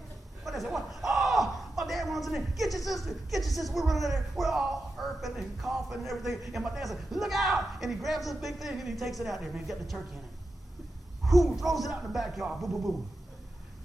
But I said, what? Oh, my dad runs in there. Get your sister. Get your sister. We're running in there. We're all hurping and coughing and everything. And my dad said, look out. And he grabs this big thing and he takes it out there, man. Got the turkey in it. Who throws it out in the backyard. Boom, boom, boom.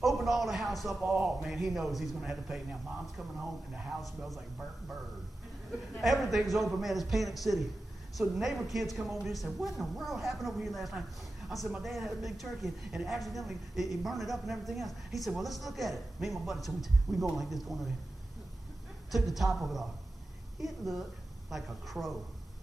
Opened all the house up. Oh, man, he knows he's going to have to pay. Now, mom's coming home, and the house smells like burnt bird. Everything's open, man. It's Panic City. So the neighbor kids come over and said, What in the world happened over here last night? I said, My dad had a big turkey, and it accidentally it, it burned it up and everything else. He said, Well, let's look at it. Me and my buddy, so we, we going like this, going over there. Took the top of it off. It looked like a crow.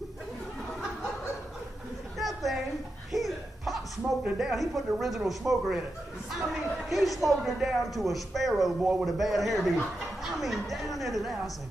that thing, he pop smoked it down. He put the original smoker in it. I mean, he smoked it down to a sparrow boy with a bad hairdo. I mean, down into that. I said,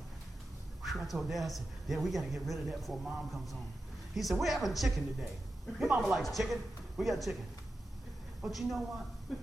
I told Dad, I said, Dad, we got to get rid of that before Mom comes home. He said, We're having chicken today. Your mama likes chicken. We got chicken. But you know what?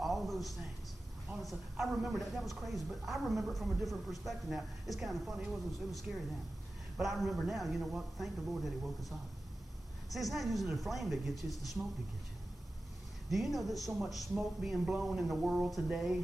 all those things. All that stuff. I remember that. That was crazy, but I remember it from a different perspective now. It's kind of funny. It wasn't. It was scary then, but I remember now. You know what? Thank the Lord that He woke us up. See, it's not usually the flame that gets you; it's the smoke that gets you. Do you know there's so much smoke being blown in the world today?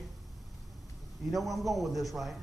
You know where I'm going with this, right?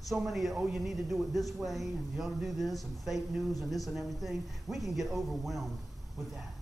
So many, oh, you need to do it this way, and you ought to do this, and fake news, and this and everything. We can get overwhelmed with that.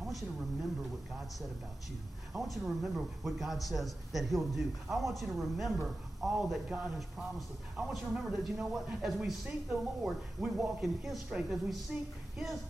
I want you to remember what God said about you. I want you to remember what God says that He'll do. I want you to remember all that God has promised us. I want you to remember that, you know what? As we seek the Lord, we walk in His strength. As we seek His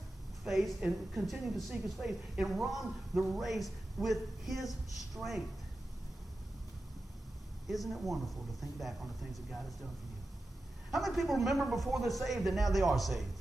face and continue to seek His face and run the race with His strength. Isn't it wonderful to think back on the things that God has done for you? How many people remember before they're saved and now they are saved?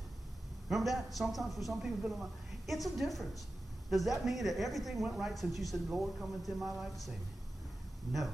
Remember that? Sometimes for some people, it's a difference. Does that mean that everything went right since you said, Lord, come into my life and save me? No.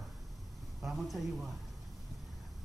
But I'm going to tell you what.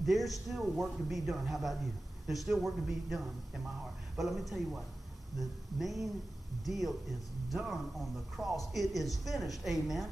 There's still work to be done. How about you? There's still work to be done in my heart. But let me tell you what. The main deal is done on the cross. It is finished. Amen.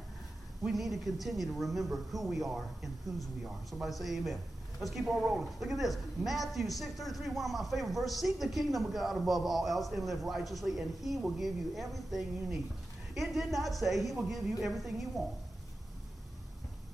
We need to continue to remember who we are and whose we are. Somebody say amen. Let's keep on rolling. Look at this. Matthew 6:33, one of my favorite verses. Seek the kingdom of God above all else and live righteously, and he will give you everything you need. It did not say he will give you everything you want.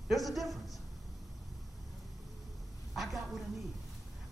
There's a difference. I got what I need.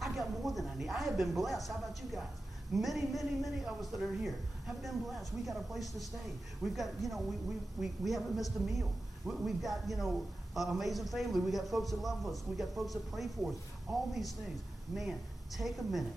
I got more than I need. I have been blessed. How about you guys? Many, many, many of us that are here have been blessed. We got a place to stay. We've got, you know, we, we, we, we haven't missed a meal. We, have got, you know, amazing family. We got folks that love us. We got folks that pray for us. All these things. Man, take a minute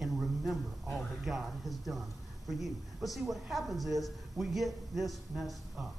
and remember all that God has done for you. But see, what happens is we get this messed up,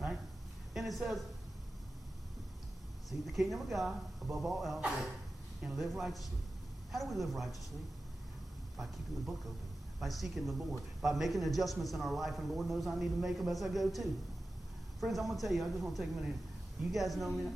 right? And it says, seek the kingdom of God above all else and live righteously. How do we live righteously? By keeping the book open, by seeking the Lord, by making adjustments in our life. And Lord knows I need to make them as I go too. Friends, I'm going to tell you, I just want to take a minute. You guys know me.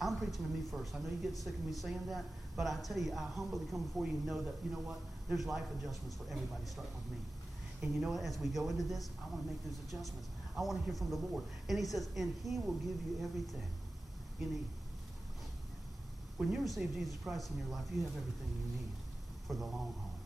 I'm preaching to me first. I know you get sick of me saying that, but I tell you, I humbly come before you and know that, you know what? There's life adjustments for everybody, starting with me. And you know what? As we go into this, I want to make those adjustments. I want to hear from the Lord. And he says, and he will give you everything you need. When you receive Jesus Christ in your life, you have everything you need for the long haul.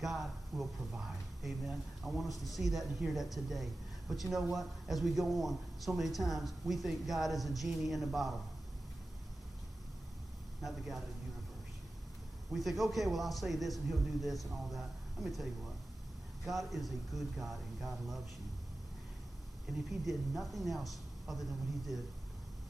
God will provide. Amen. I want us to see that and hear that today. But you know what? As we go on, so many times we think God is a genie in a bottle, not the God of the universe. We think, okay, well, I'll say this and he'll do this and all that. Let me tell you what. God is a good God and God loves you. And if he did nothing else other than what he did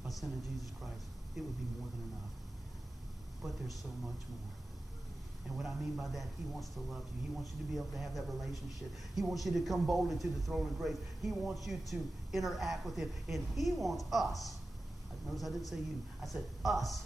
by sending Jesus Christ, it would be more than enough. But there's so much more. And what I mean by that, he wants to love you. He wants you to be able to have that relationship. He wants you to come boldly to the throne of grace. He wants you to interact with him. And he wants us, notice I didn't say you, I said us,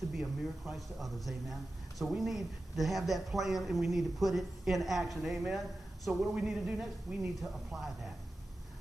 to be a mirror Christ to others. Amen. So we need to have that plan and we need to put it in action. Amen. So what do we need to do next? We need to apply that.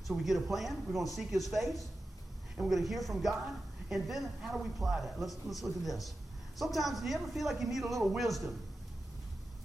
So we get a plan. We're going to seek his face. And we're going to hear from God. And then how do we apply that? Let's, let's look at this. Sometimes, do you ever feel like you need a little wisdom?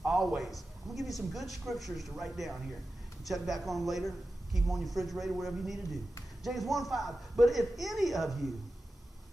Always. I'm going to give you some good scriptures to write down here. Check back on later. Keep them on your refrigerator, whatever you need to do. James 1 5. But if any of you,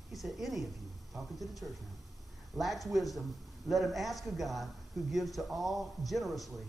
he said, any of you, talking to the church now, lacks wisdom, let him ask of God who gives to all generously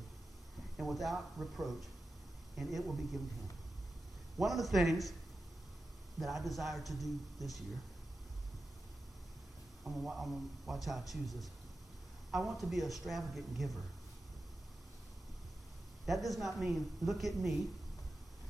and without reproach, and it will be given to him. One of the things that I desire to do this year, I'm going to watch how I choose this. I want to be an extravagant giver. That does not mean, look at me.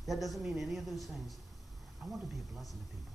That doesn't mean any of those things. I want to be a blessing to people.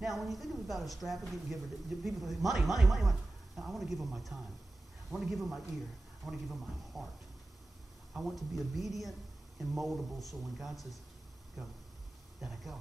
Now, when you think about extravagant giver, people think, money, money, money, money. I want to give them my time. I want to give them my ear. I want to give them my heart. I want to be obedient and moldable so when God says, go, that I go.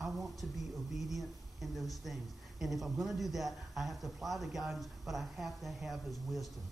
I want to be obedient in those things. And if I'm going to do that, I have to apply the guidance, but I have to have his wisdom.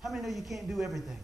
How many know you can't do everything?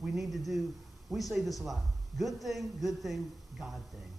We need to do, we say this a lot good thing, good thing, God thing.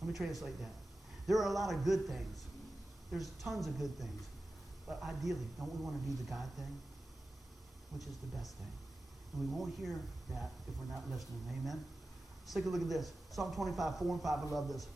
Let me translate that. There are a lot of good things. There's tons of good things. But ideally, don't we want to do the God thing? Which is the best thing. And we won't hear that if we're not listening. Amen? Let's take a look at this. Psalm 25, 4 and 5. I love this.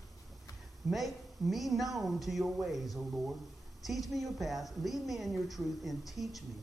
Make me known to your ways, O Lord. Teach me your paths. Lead me in your truth and teach me.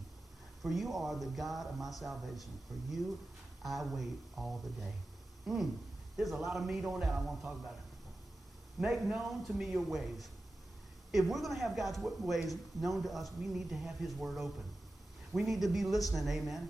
For you are the God of my salvation. For you I wait all the day. Mm, there's a lot of meat on that. I want to talk about it. Make known to me your ways. If we're going to have God's ways known to us, we need to have his word open. We need to be listening, amen.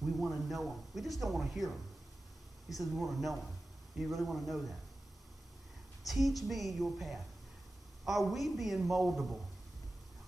We want to know him. We just don't want to hear him. He says we want to know him. You really want to know that. Teach me your path. Are we being moldable?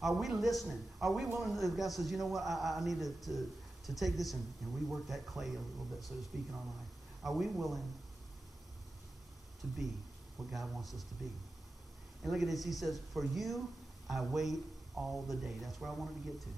Are we listening? Are we willing to, God says, you know what, I, I need to, to, to take this and, and rework that clay a little bit, so to speak, in our life. Are we willing to be what God wants us to be? And look at this. He says, for you, I wait all the day. That's where I wanted to get to.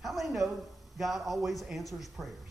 How many know God always answers prayers?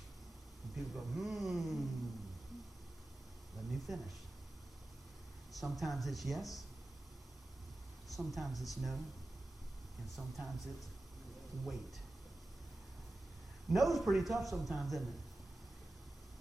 And people go, hmm, let me finish. Sometimes it's yes, sometimes it's no, and sometimes it's wait. No's pretty tough sometimes, isn't it?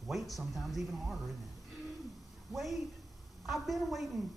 Wait sometimes even harder, isn't it? Wait. I've been waiting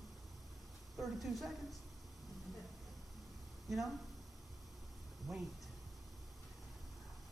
32 seconds. You know? Wait.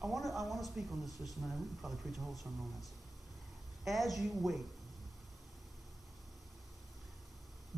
I want to I want to speak on this just a minute. We can probably preach a whole sermon on this. As you wait,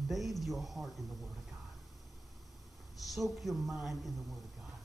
bathe your heart in the Word of God. Soak your mind in the Word of God.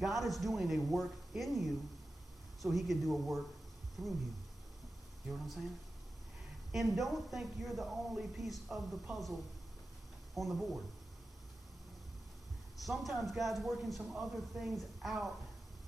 God is doing a work in you so he can do a work through you. You know what I'm saying? And don't think you're the only piece of the puzzle on the board. Sometimes God's working some other things out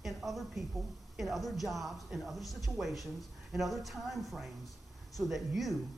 in other people, in other jobs, in other situations, in other time frames, so that you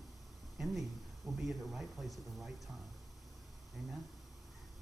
and me will be in the right place at the right time. Amen?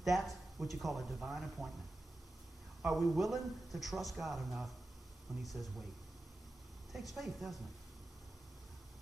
That's what you call a divine appointment. Are we willing to trust God enough when he says wait? It takes faith, doesn't it?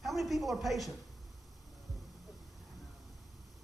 How many people are patient?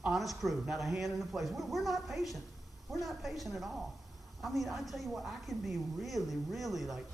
Honest crew, not a hand in the place. We're, we're not patient. We're not patient at all. I mean, I tell you what, I can be really, really like,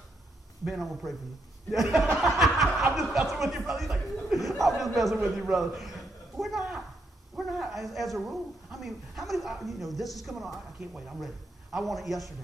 Ben, I'm going to pray for you. I'm just messing with you, brother. He's like, I'm just messing with you, brother. We're not. We're not, as, as a rule. I mean, how many, uh, you know, this is coming on. I can't wait. I'm ready. I want it yesterday.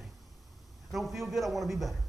I don't feel good. I want to be better.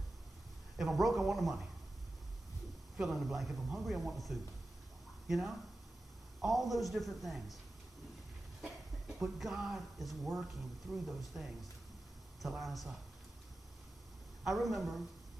If I'm broke, I want the money. Fill in the blank. If I'm hungry, I want the food. You know? All those different things. But God is working through those things to line us up. I remember,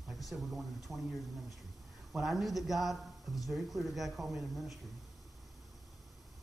like I said, we're going into 20 years of ministry. When I knew that God, it was very clear that God called me into ministry,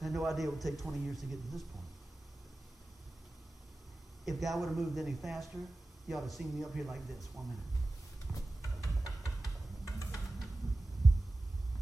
I had no idea it would take 20 years to get to this point. If God would have moved any faster, you ought to see me up here like this. One minute.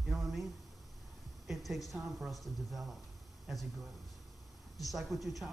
You know what I mean? It takes time for us to develop as he grows. Just like with your child.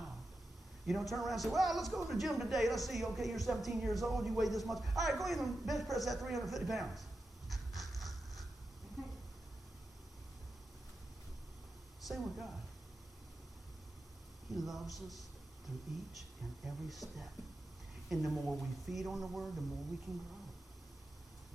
You don't turn around and say, well, let's go to the gym today. Let's see, okay, you're 17 years old, you weigh this much. All right, go ahead and bench press that 350 pounds. Same with God. He loves us through each and every step. And the more we feed on the word, the more we can grow.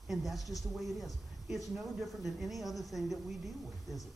And that's just the way it is. It's no different than any other thing that we deal with, is it?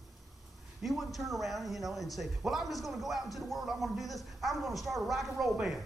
You wouldn't turn around, you know, and say, "Well, I'm just going to go out into the world. I'm going to do this. I'm going to start a rock and roll band."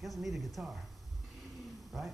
Guess I need a guitar, right?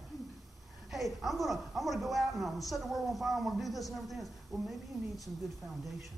Hey, I'm going to I'm going to go out and I'm going to set the world on fire. I'm going to do this and everything else. Well, maybe you need some good foundation.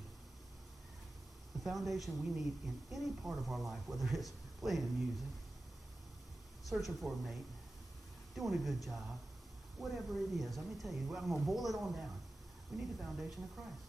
The foundation we need in any part of our life, whether it's playing music, searching for a mate, doing a good job, whatever it is. Let me tell you, I'm going to boil it on down. We need the foundation of Christ.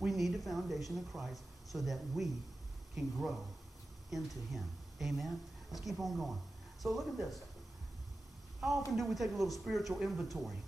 We need the foundation of Christ so that we can grow into Him. Amen? Let's keep on going. So look at this. How often do we take a little spiritual inventory?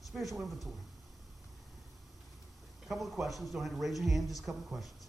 Spiritual inventory. A couple of questions. Don't have to raise your hand, just a couple of questions.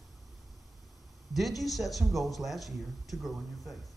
Did you set some goals last year to grow in your faith?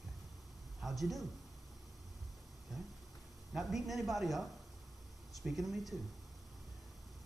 Okay. How'd you do? Okay. Not beating anybody up. Speaking to me too.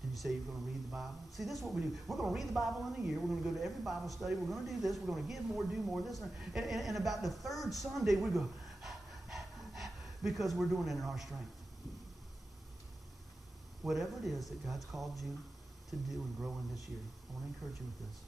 Did you say you're going to read the Bible? See, this is what we do. We're going to read the Bible in a year. We're going to go to every Bible study. We're going to do this. We're going to give more, do more, this. And, and, and about the third Sunday, we go, because we're doing it in our strength. Whatever it is that God's called you to do and grow in this year, I want to encourage you with this.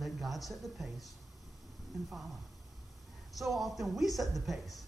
Let God set the pace and follow. So often we set the pace.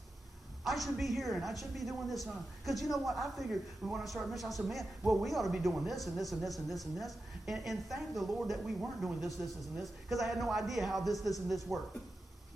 I should be here and I should be doing this. Because you know what? I figured when I started mission, I said, man, well, we ought to be doing this and this and this and this and this. And, and thank the Lord that we weren't doing this, this, this, and this. Because I had no idea how this, this, and this worked.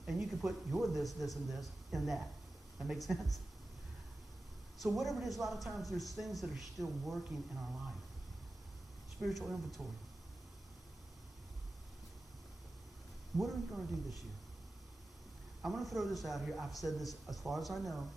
And you can put your this, this, and this in that. That makes sense? So whatever it is, a lot of times there's things that are still working in our life. Spiritual inventory. What are we going to do this year? I'm going to throw this out here. I've said this as far as I know,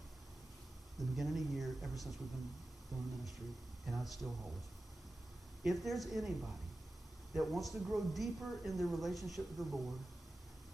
the beginning of the year, ever since we've been doing ministry, and it still holds. If there's anybody that wants to grow deeper in their relationship with the Lord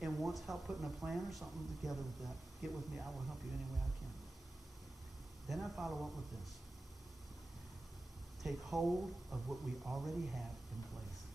and wants help putting a plan or something together with that, get with me. I will help you any way I. Then I follow up with this. Take hold of what we already have in place.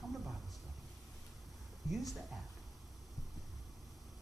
Come to Bible study. Use the app.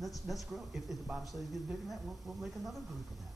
Let's, let's grow. If, if the Bible study gets bigger than that, we'll, we'll make another group of that.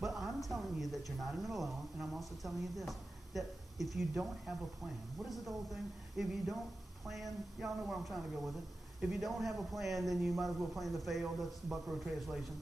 But I'm telling you that you're not in it alone, and I'm also telling you this, that if you don't have a plan, what is the whole thing? If you don't plan, y'all know where I'm trying to go with it. If you don't have a plan, then you might as well plan to fail. That's Buckrow translation.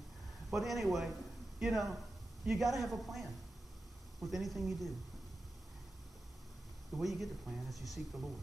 But anyway, you know, you got to have a plan with anything you do. The way you get the plan is you seek the Lord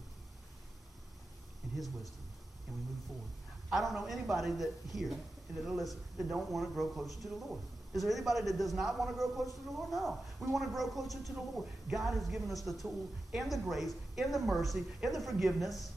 and His wisdom, and we move forward. I don't know anybody that here and that listen that don't want to grow closer to the Lord. Is there anybody that does not want to grow closer to the Lord? No. We want to grow closer to the Lord. God has given us the tool and the grace and the mercy and the forgiveness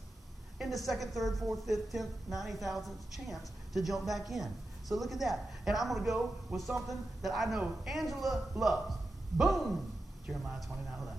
and the second, third, fourth, fifth, tenth, ninety thousandth chance to jump back in. So look at that. And I'm going to go with something that I know Angela loves. Boom! Jeremiah 29 11.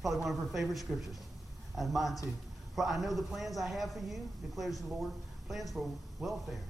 Probably one of her favorite scriptures. And mine too. For I know the plans I have for you, declares the Lord, plans for welfare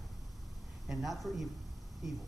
and not for evil, evil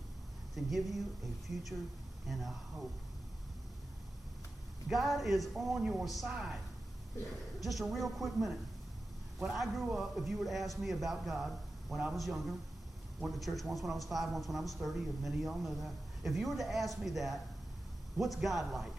to give you a future and a hope. God is on your side. Just a real quick minute. When I grew up, if you would ask me about God when I was younger, went to church once when I was five, once when I was 30, and many of y'all know that. If you were to ask me that, what's God like?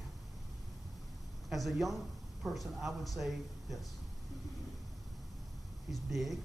As a young person, I would say this. He's big.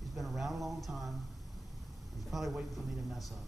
He's been around a long time. He's probably waiting for me to mess up.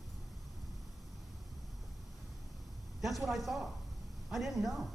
That's what I thought. I didn't know.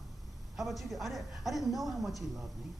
How about you? I didn't, I didn't know how much he loved me.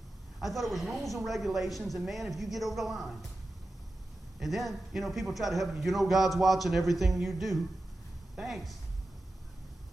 I thought it was rules and regulations, and man, if you get over the line. And then, you know, people try to help you. You know, God's watching everything you do. Thanks.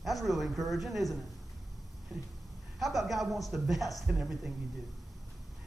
That's really encouraging, isn't it? How about God wants the best in everything you do?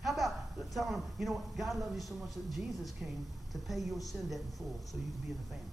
How about telling them, you know God loves you so much that Jesus came to pay your sin debt in full so you can be in the family.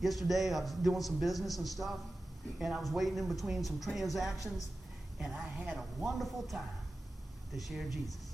Yesterday, I was doing some business and stuff, and I was waiting in between some transactions, and I had a wonderful time to share Jesus.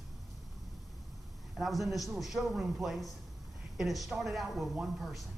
And I was in this little showroom place, and it started out with one person.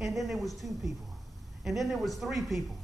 And then there was two people. And then there was three people.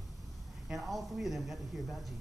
And all three of them got to hear about Jesus.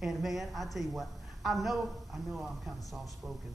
And man, I tell you what, I know, I know I'm kind of soft spoken.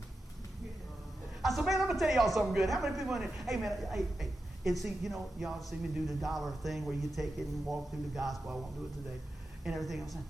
I said, man, I'm gonna tell y'all something good. How many people in here? Hey man, hey, hey. And see, you know, y'all see me do the dollar thing where you take it and walk through the gospel. I won't do it today. And everything I'm saying.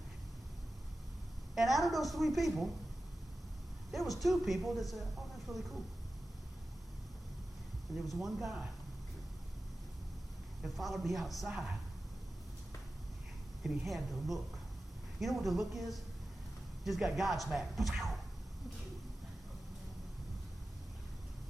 And out of those three people, there was two people that said, oh, that's really cool. And there was one guy that followed me outside. And he had the look. You know what the look is? Just got God's back.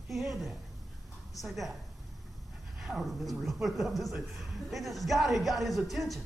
He had that. It's like that. I don't know if this is real, but I'm just saying. It just, God had got his attention.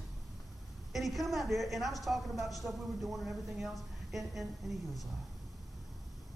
And he come out there, and I was talking about the stuff we were doing and everything else. And, and, and he goes, uh,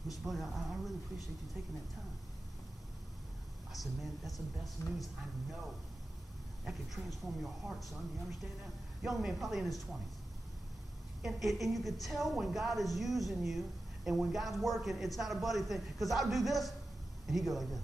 Mr. Buddy, I, I really appreciate you taking that time. I said, man, that's the best news I know. That could transform your heart, son. You understand that? Young man, probably in his 20s. And, and, and you could tell when God is using you and when God's working, it's not a buddy thing. Because I'll do this, and he go like this.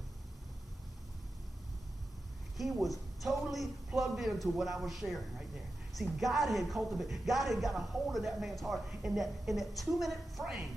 He was totally plugged into what I was sharing right there. See, God had cultivated, God had got a hold of that man's heart in that, in that two minute frame.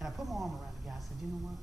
And I put my arm around the guy. I said, you know what?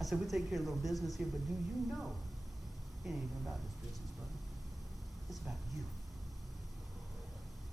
I said, we take care of a little business here, but do you know it ain't even about this business, brother? It's about you.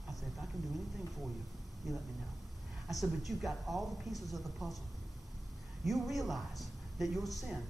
I said, if I can do anything for you, you let me know. I said, but you've got all the pieces of the puzzle. You realize that your sin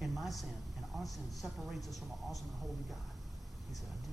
and my sin and our sin separates us from an awesome and holy God. He said, I do.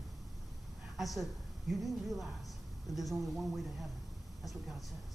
I said, you do realize that there's only one way to heaven. That's what God says.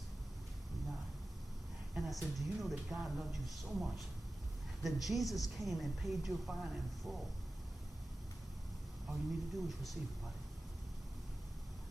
God. And I said, do you know that God loved you so much that Jesus came and paid your fine in full? All you need to do is receive it, buddy.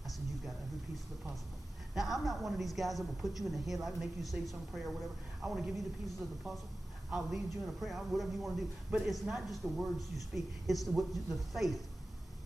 I said, you've got every piece of the puzzle. Now, I'm not one of these guys that will put you in the headlight and make you say some prayer or whatever. I want to give you the pieces of the puzzle. I'll lead you in a prayer, whatever you want to do. But it's not just the words you speak. It's the, what, the faith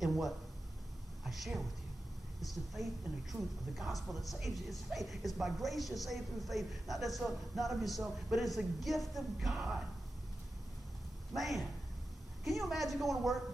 in what I share with you. It's the faith and the truth of the gospel that saves you. It's faith. It's by grace you're saved through faith, not so, not of yourself, but it's a gift of God. Man, can you imagine going to work?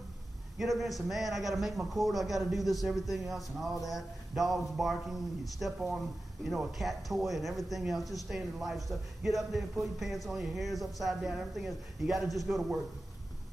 Get up there and say, man, I got to make my quota. I got to do this, everything else, and all that. Dogs barking. You step on, you know, a cat toy and everything else. Just standard life stuff. Get up there, put your pants on, your hair's upside down, everything else. You got to just go to work.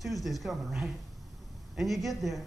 Tuesday's coming, right? And you get there,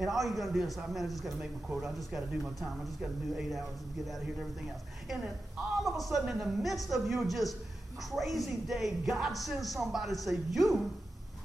and all you're going to do is say, man, I just got to make my quota. I just got to do my time. I just got to do eight hours and get out of here and everything else. And then all of a sudden, in the midst of your just crazy day, God sends somebody to say, you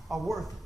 are worth it.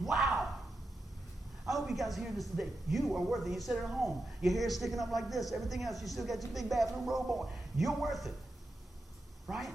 Wow. I hope you guys hear this today. You are worth it. You sit at home. Your hair sticking up like this. Everything else, you still got your big bathroom robe on. You're worth it. Right?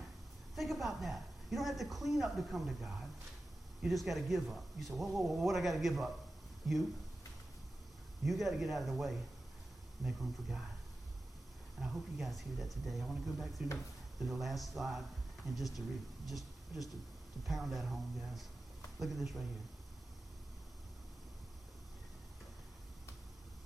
Think about that. You don't have to clean up to come to God. You just got to give up. You say, whoa, whoa, whoa, what I got to give up? You. You got to get out of the way. Make room for God. And I hope you guys hear that today. I want to go back through the, to the last slide and just to read, just, just to, to pound that home, guys. Look at this right here.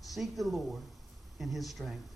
Seek the Lord in his strength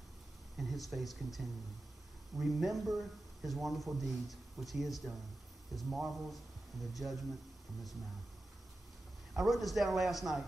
and his face continually. Remember his wonderful deeds which he has done, his marvels and the judgment I wrote this down last night.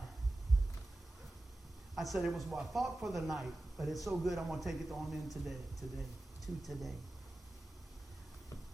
I said it was my thought for the night, but it's so good I'm going to take it on in today, today, to today.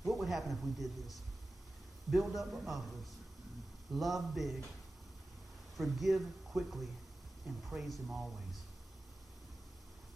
What would happen if we did this? Build up others, love big, forgive quickly, and praise him always.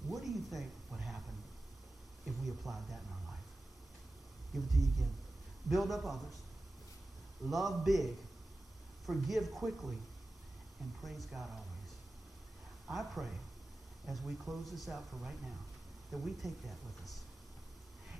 What do you think would happen if we applied that in our life? Give it to you again. Build up others, love big, forgive quickly, and praise God always. I pray as we close this out for right now that we take that with us.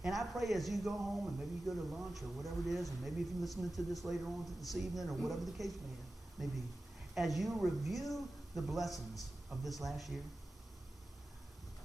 And I pray as you go home and maybe you go to lunch or whatever it is, and maybe if you're listening to this later on this evening or whatever the case may, may be, as you review the blessings of this last year,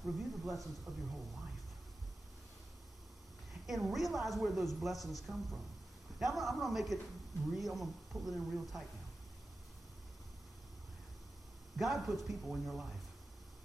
review the blessings of your whole life. And realize where those blessings come from. Now, I'm, I'm going to make it real. I'm going to pull it in real tight now. God puts people in your life,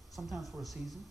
sometimes for a season,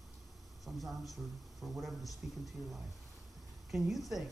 sometimes for, for whatever to speak into your life. Can you think,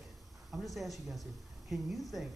I'm just asking you guys here, can you think,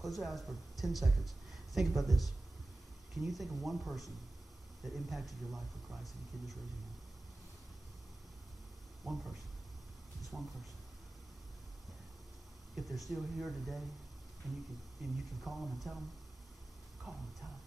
close your eyes for 10 seconds, think about this. Can you think of one person that impacted your life for Christ? And you can just raise your hand. One person. Just one person. If they're still here today, and you can and you can call them and tell them, call them and tell them.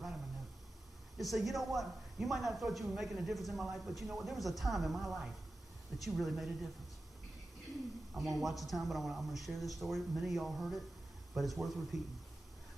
Write them a note. Just say, you know what? You might not have thought you were making a difference in my life, but you know what? There was a time in my life that you really made a difference. I'm going to watch the time, but I'm going, to, I'm going to share this story. Many of y'all heard it, but it's worth repeating.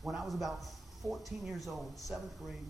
When I was about 14 years old, seventh grade,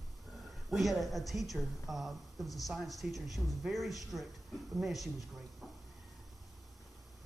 we had a, a teacher uh, that was a science teacher, and she was very strict, but man, she was great.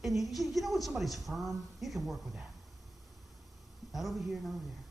And you, you know when somebody's firm, you can work with that. Not over here, not over there.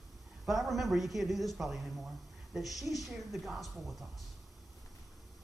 But I remember, you can't do this probably anymore, that she shared the gospel with us.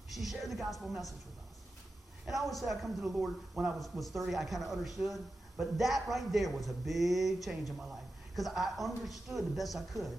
She shared the gospel message with us. And I always say I come to the Lord when I was, was 30, I kind of understood. But that right there was a big change in my life. Because I understood the best I could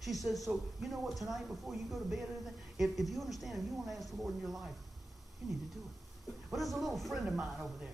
she says, so you know what, tonight before you go to bed or anything, if, if you understand, if you want to ask the Lord in your life, you need to do it. But there's a little friend of mine over there.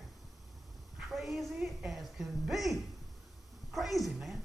Crazy as can be. Crazy, man.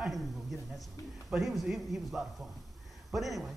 I ain't even to get in that story. But he was, he, he was a lot of fun. But anyway,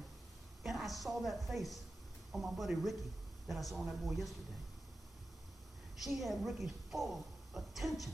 and I saw that face on my buddy Ricky that I saw on that boy yesterday. She had Ricky's full attention.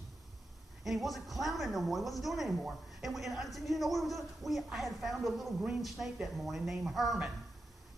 And he wasn't clowning no more. He wasn't doing it anymore. And, we, and I said, you know what we were doing? We, I had found a little green snake that morning named Herman.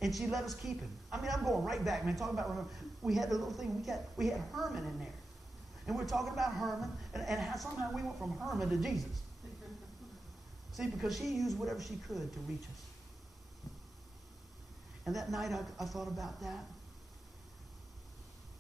And she let us keep him. I mean, I'm going right back, man. Talking about remember, we had a little thing. We got, we had Herman in there, and we are talking about Herman, and, and how somehow we went from Herman to Jesus. See, because she used whatever she could to reach us. And that night, I, I thought about that.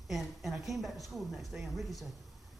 And, and I came back to school the next day, and Ricky said,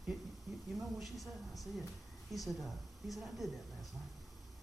you, you, you know what she said? I said, yeah. He said, uh, he said, I did that last night.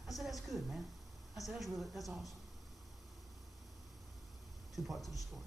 I said, that's good, man. I said, that's really, that's awesome. Two parts of the story.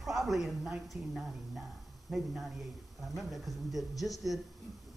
Probably in 1999, maybe 98. And I remember that because we did just did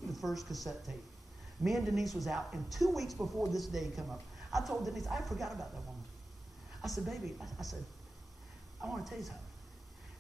the first cassette tape. Me and Denise was out, and two weeks before this day come up, I told Denise, I forgot about that woman. I said, baby, I, said, I want to tell you something.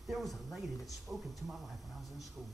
There was a lady that spoke into my life when I was in school.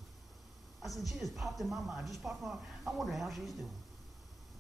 I said, she just popped in my mind, just popped in my mind. I wonder how she's doing.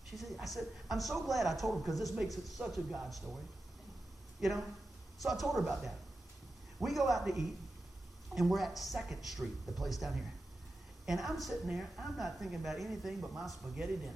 She said, I said, I'm so glad I told her because this makes it such a God story. You know? So I told her about that. We go out to eat, and we're at 2nd Street, the place down here. And I'm sitting there, I'm not thinking about anything but my spaghetti dinner.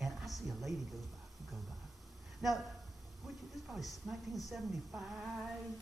And I see a lady goes by, go by. Now, it's probably 1975,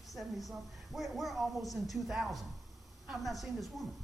70 something. We're, we're almost in 2000. I've not seen this woman.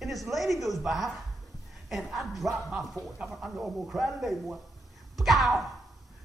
And this lady goes by, and I drop my fork. I'm, I'm going to cry today, boy. Pow!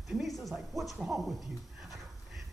Denise is like, what's wrong with you? Go,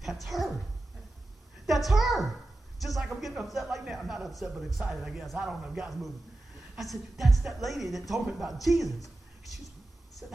that's her. That's her. Just like I'm getting upset like now. I'm not upset, but excited, I guess. I don't know. God's moving. I said, that's that lady that told me about Jesus. She said,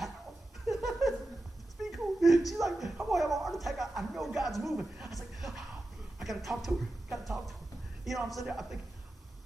Just be cool. She's like, I'm going to have a heart attack. I, I know God's moving. I said, oh, I got to talk to her. Got to talk to her. You know, I'm sitting there, I think,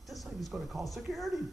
this lady's going to call security.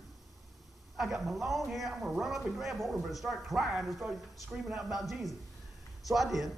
I got my long hair. I'm going to run up and grab hold of her and start crying and start screaming out about Jesus. So I did.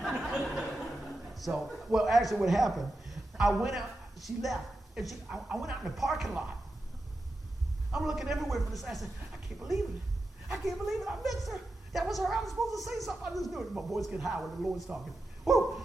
so, well, actually, what happened, I went out, she left, and she, I, I, went out in the parking lot. I'm looking everywhere for this. I said, I can't believe it. I can't believe it. I missed her. That was her. I was supposed to say something. I just knew it. My voice get high when the Lord's talking. Whoa.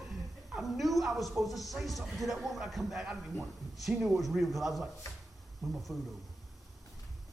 I knew I was supposed to say something to that woman. I come back. I didn't even want. She knew it was real because I was like, move my food over.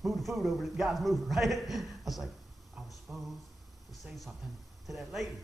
Move the food over. God's moving, right? I was like, I was supposed to say something to that lady.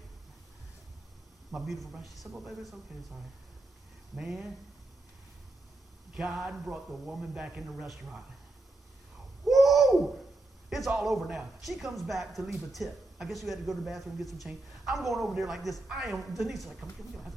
My beautiful bride. She said, well, baby, it's okay. It's all right. Man, God brought the woman back in the restaurant. Woo! It's all over now. She comes back to leave a tip. I guess you had to go to the bathroom get some change. I'm going over there like this. I am, Denise is like, come, come, come.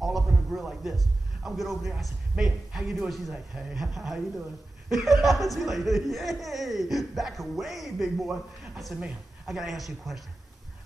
All up in the grill like this. I'm good over there. I said, man, how you doing? She's like, hey, how you doing? She's like, yay, back away, big boy. I said, man, I got to ask you a question.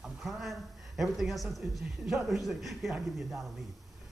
I'm crying. Everything else. She's like, here, I'll give you a dollar leave.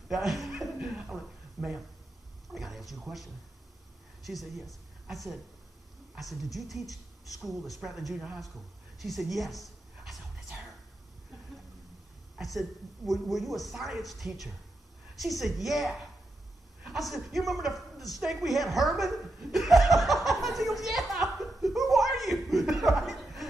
I'm like, ma'am, I got to ask you a question. She said, yes. I said, I said, did you teach school at Spratley Junior High School? She said, yes. I said, oh, that's her. I said, were, were you a science teacher? She said, yeah. I said, you remember the, the snake we had, Herman? she goes, yeah. Who are you?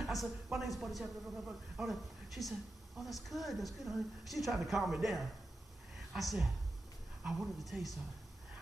I said, my name's Buddy She said, oh, that's good. That's good, honey. She's trying to calm me down. I said, I wanted to tell you something.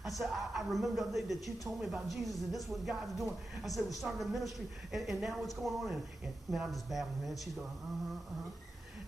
I said, I, I remember the day that you told me about Jesus and this is what God's doing. I said, we're starting a ministry and, and now what's going on? And, and man, I'm just babbling, man. She's going, uh-huh, uh-huh.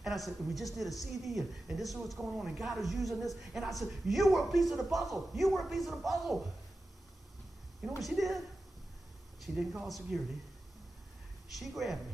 And I said, we just did a CD and, and this is what's going on and God is using this. And I said, you were a piece of the puzzle. You were a piece of the puzzle. You know what she did? She didn't call security. She grabbed me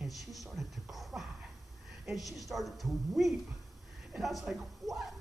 and she started to cry and she started to weep. And I was like, what?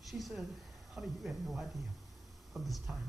She said, honey, you have no idea of this timing.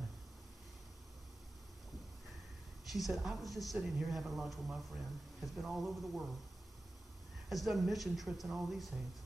She said, I was just sitting here having lunch with my friend, has been all over the world, has done mission trips and all these things.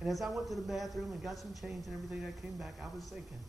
And as I went to the bathroom and got some change and everything, I came back, I was thinking,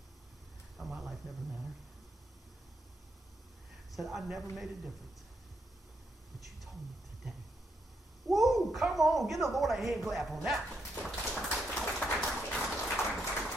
how my life never mattered. Said, I never made a difference. But you told me today. Come on, give the Lord a hand clap on that.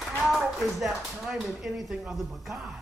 How is that time in anything other but God?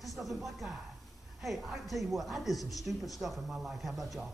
There's nothing but God. Hey, I can tell you what, I did some stupid stuff in my life. How about y'all?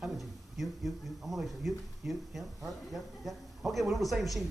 How about you? You, you, you. I'm gonna make sure. You, you, him, her, yeah, yeah. Okay, we're on the same sheet.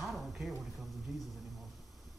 I don't care when it comes to Jesus anymore.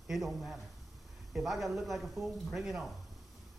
It don't matter. If I gotta look like a fool, bring it on.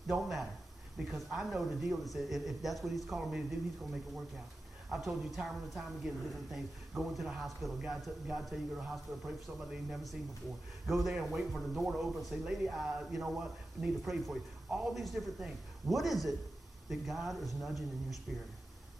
Don't matter. Because I know the deal is if, if that's what he's calling me to do, he's going to make it work out. I've told you time and time again different things. Going to the hospital. God, t- God tell you go to the hospital, pray for somebody you've never seen before. Go there and wait for the door to open. Say, lady, I, you know what? I need to pray for you. All these different things. What is it that God is nudging in your spirit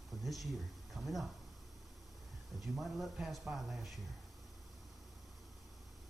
for this year coming up that you might have let pass by last year?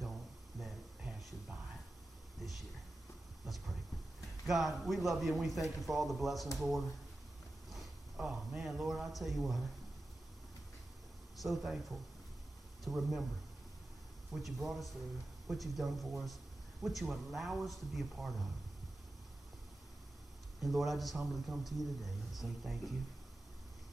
Don't let it pass you by this year. Let's pray. God, we love you and we thank you for all the blessings, Lord. Oh, man, Lord, I tell you what. So thankful to remember what you brought us through, what you've done for us, what you allow us to be a part of. And Lord, I just humbly come to you today and say thank you.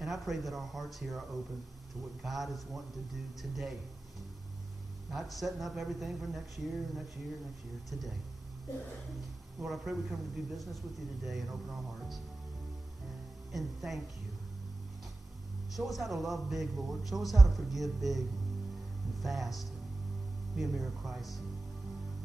And I pray that our hearts here are open to what God is wanting to do today. Not setting up everything for next year, next year, next year, today. Lord, I pray we come to do business with you today and open our hearts and thank you. Show us how to love big, Lord. Show us how to forgive big and fast. Be a mirror of Christ.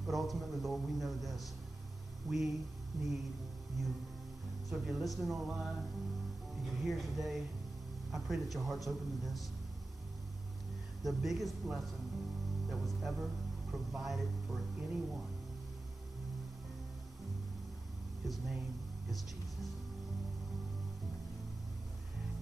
But ultimately, Lord, we know this. We need you. So if you're listening online and you're here today, I pray that your heart's open to this. The biggest blessing that was ever provided for anyone, his name is Jesus.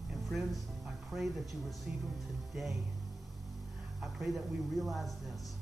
And friends, I pray that you receive him today. I pray that we realize this.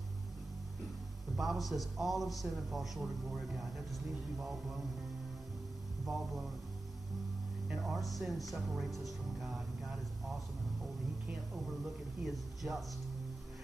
The Bible says all of sin and fall short of glory of God. That just means we've all blown it. We've all blown it. And our sin separates us from God. And God is awesome and holy. He can't overlook it. He is just.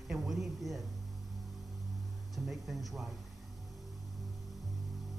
And what he did to make things right,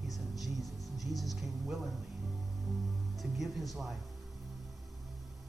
he sent Jesus. Jesus came willingly to give his life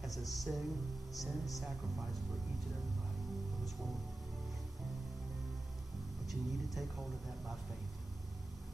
as a sin, sin sacrifice for each and everybody of this world. But you need to take hold of that by faith.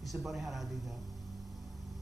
You said, buddy, how do I do that?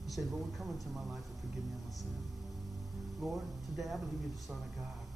You said, Lord, come into my life and forgive me of my sin. Lord, today I believe you're the Son of God.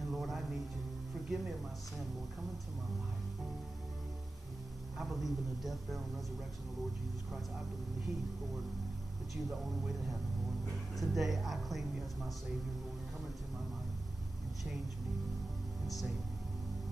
And Lord, I need you. Forgive me of my sin, Lord. Come into my life. I believe in the death, burial, and resurrection of the Lord Jesus Christ. I believe, Lord, that you're the only way to heaven, Lord. Today I claim you as my Savior, Lord Come into my life and change me and save me.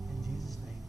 In Jesus' name,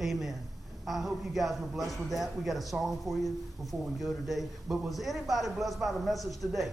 amen. I hope you guys were blessed with that. We got a song for you before we go today. But was anybody blessed by the message today?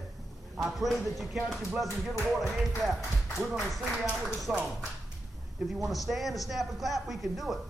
I pray that you count your blessings. Give the Lord a hand clap. We're going to sing you out with a song. If you want to stand and snap and clap, we can do it.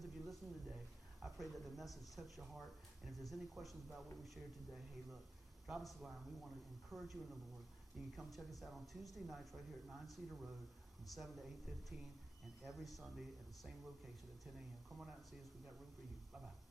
Friends, if you listen today, I pray that the message touched your heart. And if there's any questions about what we shared today, hey, look, drop us a line. We want to encourage you in the Lord. You can come check us out on Tuesday nights right here at 9 Cedar Road from 7 to 8.15 and every Sunday at the same location